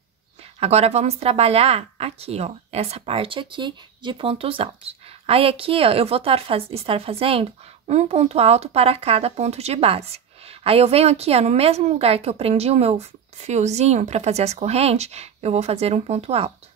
Agora, vamos trabalhar aqui, ó, essa parte aqui de pontos altos. Aí, aqui, ó, eu vou faz, estar fazendo um ponto alto para cada ponto de base. Aí, eu venho aqui, ó, no mesmo lugar que eu prendi o meu fiozinho para fazer as correntes, eu vou fazer um ponto alto.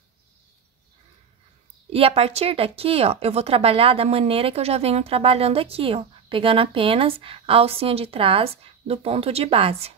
E a partir daqui, ó, eu vou trabalhar da maneira que eu já venho trabalhando aqui, ó, pegando apenas a alcinha de trás do ponto de base.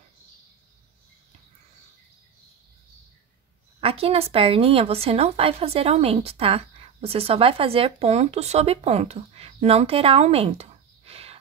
Aqui nas perninhas, você não vai fazer aumento, tá? Você só vai fazer ponto sobre ponto, não terá aumento.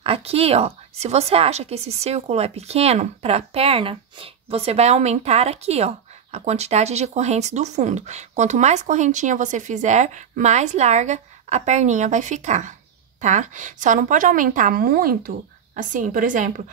Aqui, ó, se você acha que esse círculo é pequeno para a perna, você vai aumentar aqui, ó, a quantidade de correntes do fundo. Quanto mais correntinha você fizer, mais larga a perninha vai ficar, tá? Só não pode aumentar muito, assim, por exemplo,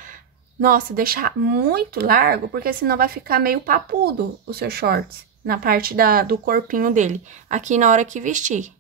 nossa, deixar muito largo, porque senão vai ficar meio papudo o seu shorts na parte da, do corpinho dele, aqui na hora que vestir,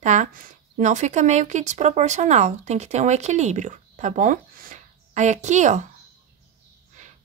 tá? Não fica meio que desproporcional, tem que ter um equilíbrio, tá bom? Aí aqui, ó,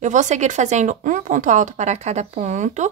eu vou seguir fazendo um ponto alto para cada ponto,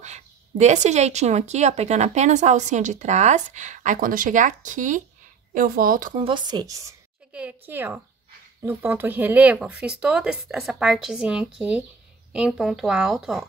desse jeitinho aqui, ó, pegando apenas a alcinha de trás. Aí, quando eu chegar aqui, eu volto com vocês. Cheguei aqui, ó, no ponto relevo, ó, fiz toda essa partezinha aqui em ponto alto, ó.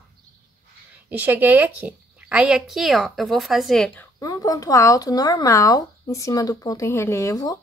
E cheguei aqui. Aí, aqui, ó, eu vou fazer um ponto alto normal em cima do ponto em relevo,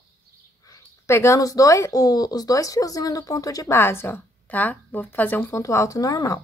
pegando os dois, o, os dois fiozinhos do ponto de base, ó, tá? Vou fazer um ponto alto normal.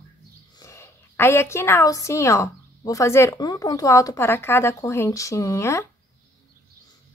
Aí, aqui na alcinha, ó, vou fazer um ponto alto para cada correntinha,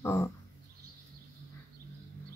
ó.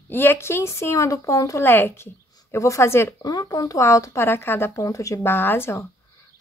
E aqui em cima do ponto leque, eu vou fazer um ponto alto para cada ponto de base, ó.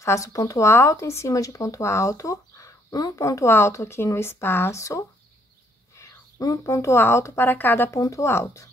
Faço ponto alto em cima de ponto alto, um ponto alto aqui no espaço, um ponto alto para cada ponto alto.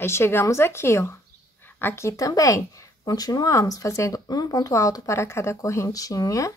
Aí, chegamos aqui, ó. Aqui também, continuamos fazendo um ponto alto para cada correntinha.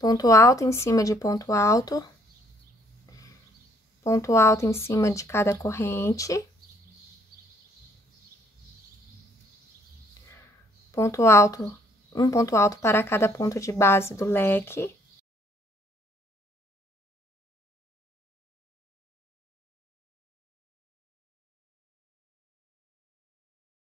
Ponto alto em cima de ponto alto. Ponto alto em cima de cada corrente. Ponto alto um ponto alto para cada ponto de base do leque.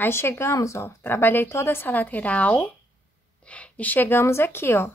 Aí, chegamos, ó, trabalhei toda essa lateral e chegamos aqui, ó,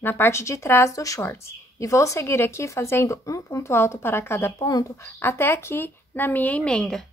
na parte de trás do shorts. E vou seguir aqui fazendo um ponto alto para cada ponto até aqui na minha emenda,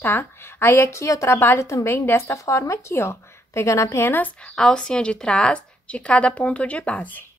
tá? Aí, aqui eu trabalho também desta forma aqui, ó, pegando apenas a alcinha de trás de cada ponto de base.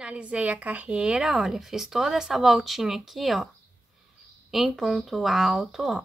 Finalizei a carreira, olha, fiz toda essa voltinha aqui, ó, em ponto alto, ó.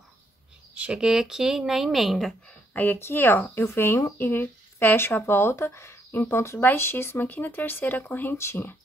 Cheguei aqui na emenda. Aí, aqui, ó, eu venho e fecho a volta em pontos baixíssimos aqui na terceira correntinha.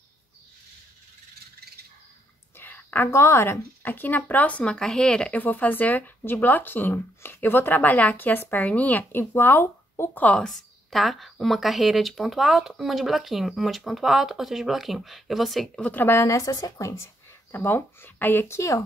Agora, aqui na próxima carreira, eu vou fazer de bloquinho. Eu vou trabalhar aqui as perninhas igual o cos, tá? Uma carreira de ponto alto, uma de bloquinho. Uma de ponto alto, outra de bloquinho. Eu vou, vou trabalhar nessa sequência, tá bom? Aí, aqui, ó,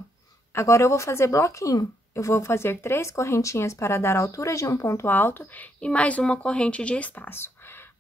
agora eu vou fazer bloquinho eu vou fazer três correntinhas para dar altura de um ponto alto e mais uma corrente de espaço.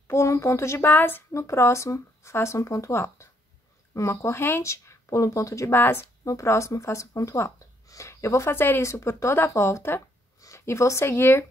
Pulo um ponto de base, no próximo faço um ponto alto. Uma corrente, pulo um ponto de base, no próximo faço um ponto alto. Eu vou fazer isso por toda a volta e vou seguir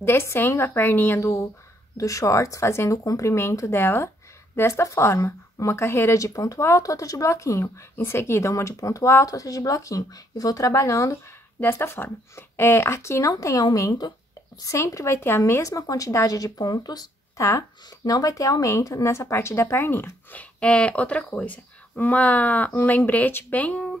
descendo a perninha do, do shorts, fazendo o comprimento dela desta forma. Uma carreira de ponto alto, outra de bloquinho. Em seguida, uma de ponto alto, outra de bloquinho. E vou trabalhando desta forma. É, aqui não tem aumento, sempre vai ter a mesma quantidade de pontos, tá? Não vai ter aumento nessa parte da perninha. É, outra coisa, uma, um lembrete bem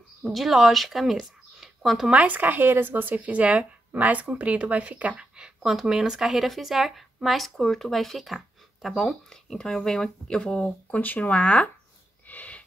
de lógica mesmo. Quanto mais carreiras você fizer, mais comprido vai ficar. Quanto menos carreira fizer, mais curto vai ficar, tá bom? Então, eu venho, eu vou continuar.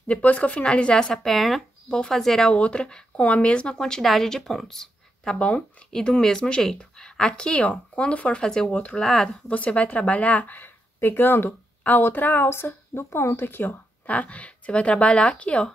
Depois que eu finalizar essa perna, vou fazer a outra com a mesma quantidade de pontos, tá bom? E do mesmo jeito. Aqui, ó, quando for fazer o outro lado, você vai trabalhar pegando a outra alça do ponto aqui, ó, tá? Você vai trabalhar aqui, ó,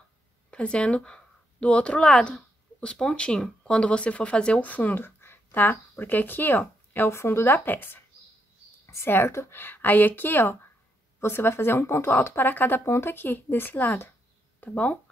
fazendo do outro lado os pontinhos, quando você for fazer o fundo, tá? Porque aqui, ó, é o fundo da peça, certo? Aí aqui, ó, você vai fazer um ponto alto para cada ponto aqui, desse lado, tá bom?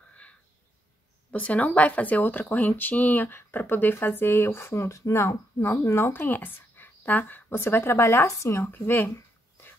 Você não vai fazer outra correntinha para poder fazer o fundo. Não, não, não tem essa, tá? Você vai trabalhar assim, ó, quer ver? Vou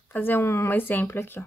fazer um exemplo aqui, ó.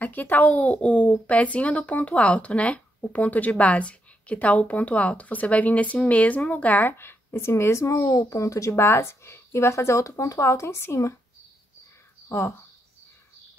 Aqui tá o, o pezinho do ponto alto, né? O ponto de base, que tá o ponto alto. Você vai vir nesse mesmo lugar, nesse mesmo ponto de base, e vai fazer outro ponto alto em cima. Ó,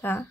tá?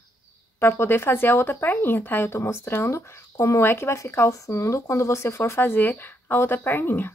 para poder fazer a outra perninha, tá? Eu tô mostrando como é que vai ficar o fundo quando você for fazer a outra perninha.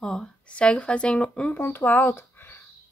Ó, segue fazendo um ponto alto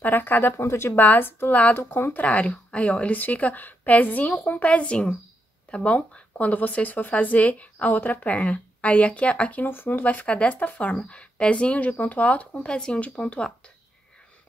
para cada ponto de base do lado contrário. Aí, ó, eles ficam pezinho com pezinho, tá bom? Quando vocês for fazer a outra perna. Aí aqui, aqui no fundo vai ficar desta forma, pezinho de ponto alto com pezinho de ponto alto.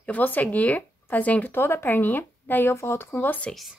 Eu vou seguir fazendo toda a perninha, daí eu volto com vocês.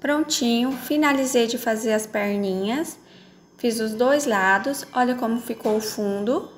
Prontinho, finalizei de fazer as perninhas, fiz os dois lados, olha como ficou o fundo,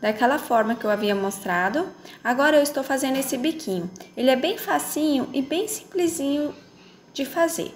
daquela forma que eu havia mostrado. Agora eu estou fazendo esse biquinho. Ele é bem facinho e bem simplesinho de fazer.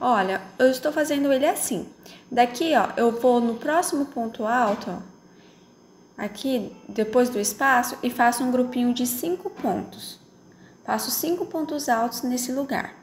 Olha, eu estou fazendo ele assim. Daqui, ó, eu vou no próximo ponto alto, ó, aqui, depois do espaço, e faço um grupinho de cinco pontos. Faço cinco pontos altos nesse lugar.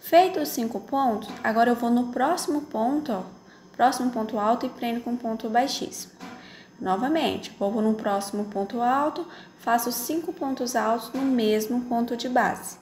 Feito os cinco pontos, agora eu vou no próximo ponto, ó, próximo ponto alto e prendo com ponto baixíssimo. Novamente, vou no próximo ponto alto, faço cinco pontos altos no mesmo ponto de base.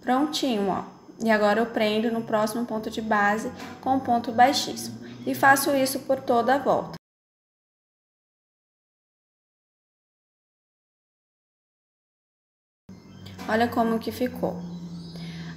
Prontinho, ó. E agora eu prendo no próximo ponto de base com ponto baixíssimo. E faço isso por toda a volta. Olha como que ficou.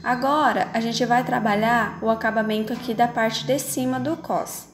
Agora, a gente vai trabalhar o acabamento aqui da parte de cima do cos,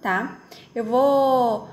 tá? Eu vou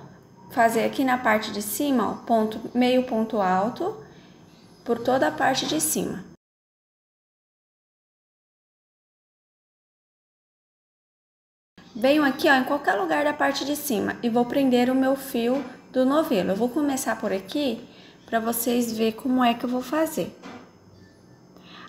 fazer aqui na parte de cima, ó, ponto, meio ponto alto, por toda a parte de cima. Venho aqui, ó, em qualquer lugar da parte de cima e vou prender o meu fio do novelo. Eu vou começar por aqui para vocês verem como é que eu vou fazer.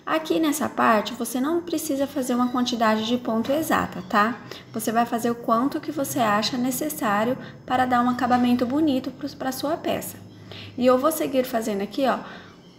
Aqui nessa parte, você não precisa fazer uma quantidade de ponto exata, tá? Você vai fazer o quanto que você acha necessário para dar um acabamento bonito para sua peça. E eu vou seguir fazendo aqui, ó,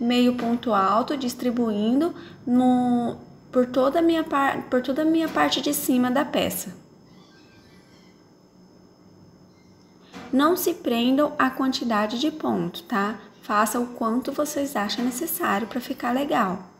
meio ponto alto, distribuindo no, por, toda a minha, por toda a minha parte de cima da peça. Não se prendam à quantidade de ponto, tá? Faça o quanto vocês acham necessário para ficar legal.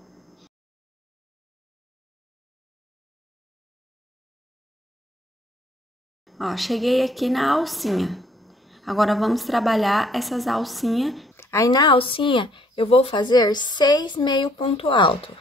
Ó, cheguei aqui na alcinha. Agora, vamos trabalhar essas alcinhas. Aí, na alcinha, eu vou fazer seis meio ponto alto.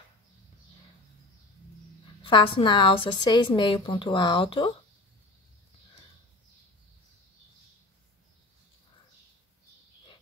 Faço na alça seis meio ponto alto.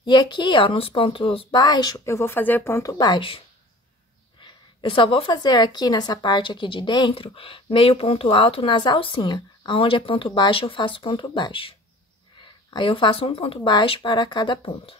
E aqui, ó, nos pontos baixos, eu vou fazer ponto baixo. Eu só vou fazer aqui nessa parte aqui de dentro, meio ponto alto nas alcinhas. Aonde é ponto baixo, eu faço ponto baixo. Aí, eu faço um ponto baixo para cada ponto.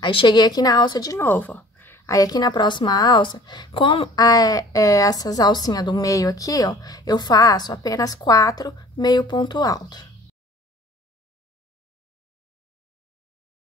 Aí, cheguei aqui na alça de novo, ó. Aí, aqui na próxima alça, como é, é, essas alcinhas do meio aqui, ó, eu faço apenas quatro meio ponto alto.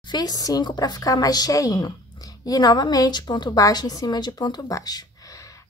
Fiz cinco para ficar mais cheinho. E, novamente, ponto baixo em cima de ponto baixo.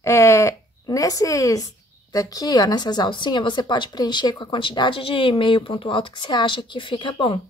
É, nesses daqui, ó, nessas alcinhas, você pode preencher com a quantidade de meio ponto alto que você acha que fica bom,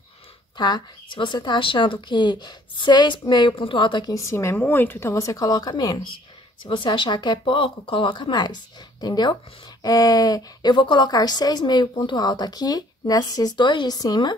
tá? Se você tá achando que seis meio ponto alto aqui em cima é muito, então você coloca menos. Se você achar que é pouco, coloca mais, entendeu? É, eu vou colocar seis meio ponto alto aqui, nesses dois de cima,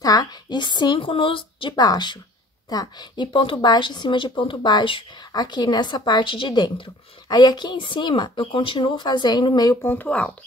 tá? E cinco nos de baixo, tá? E ponto baixo em cima de ponto baixo aqui nessa parte de dentro. Aí, aqui em cima, eu continuo fazendo meio ponto alto,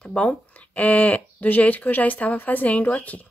tá bom? É, do jeito que eu já estava fazendo aqui.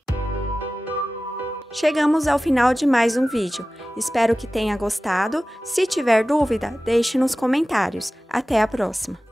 Chegamos ao final de mais um vídeo. Espero que tenha gostado. Se tiver dúvida, deixe nos comentários. Até a próxima!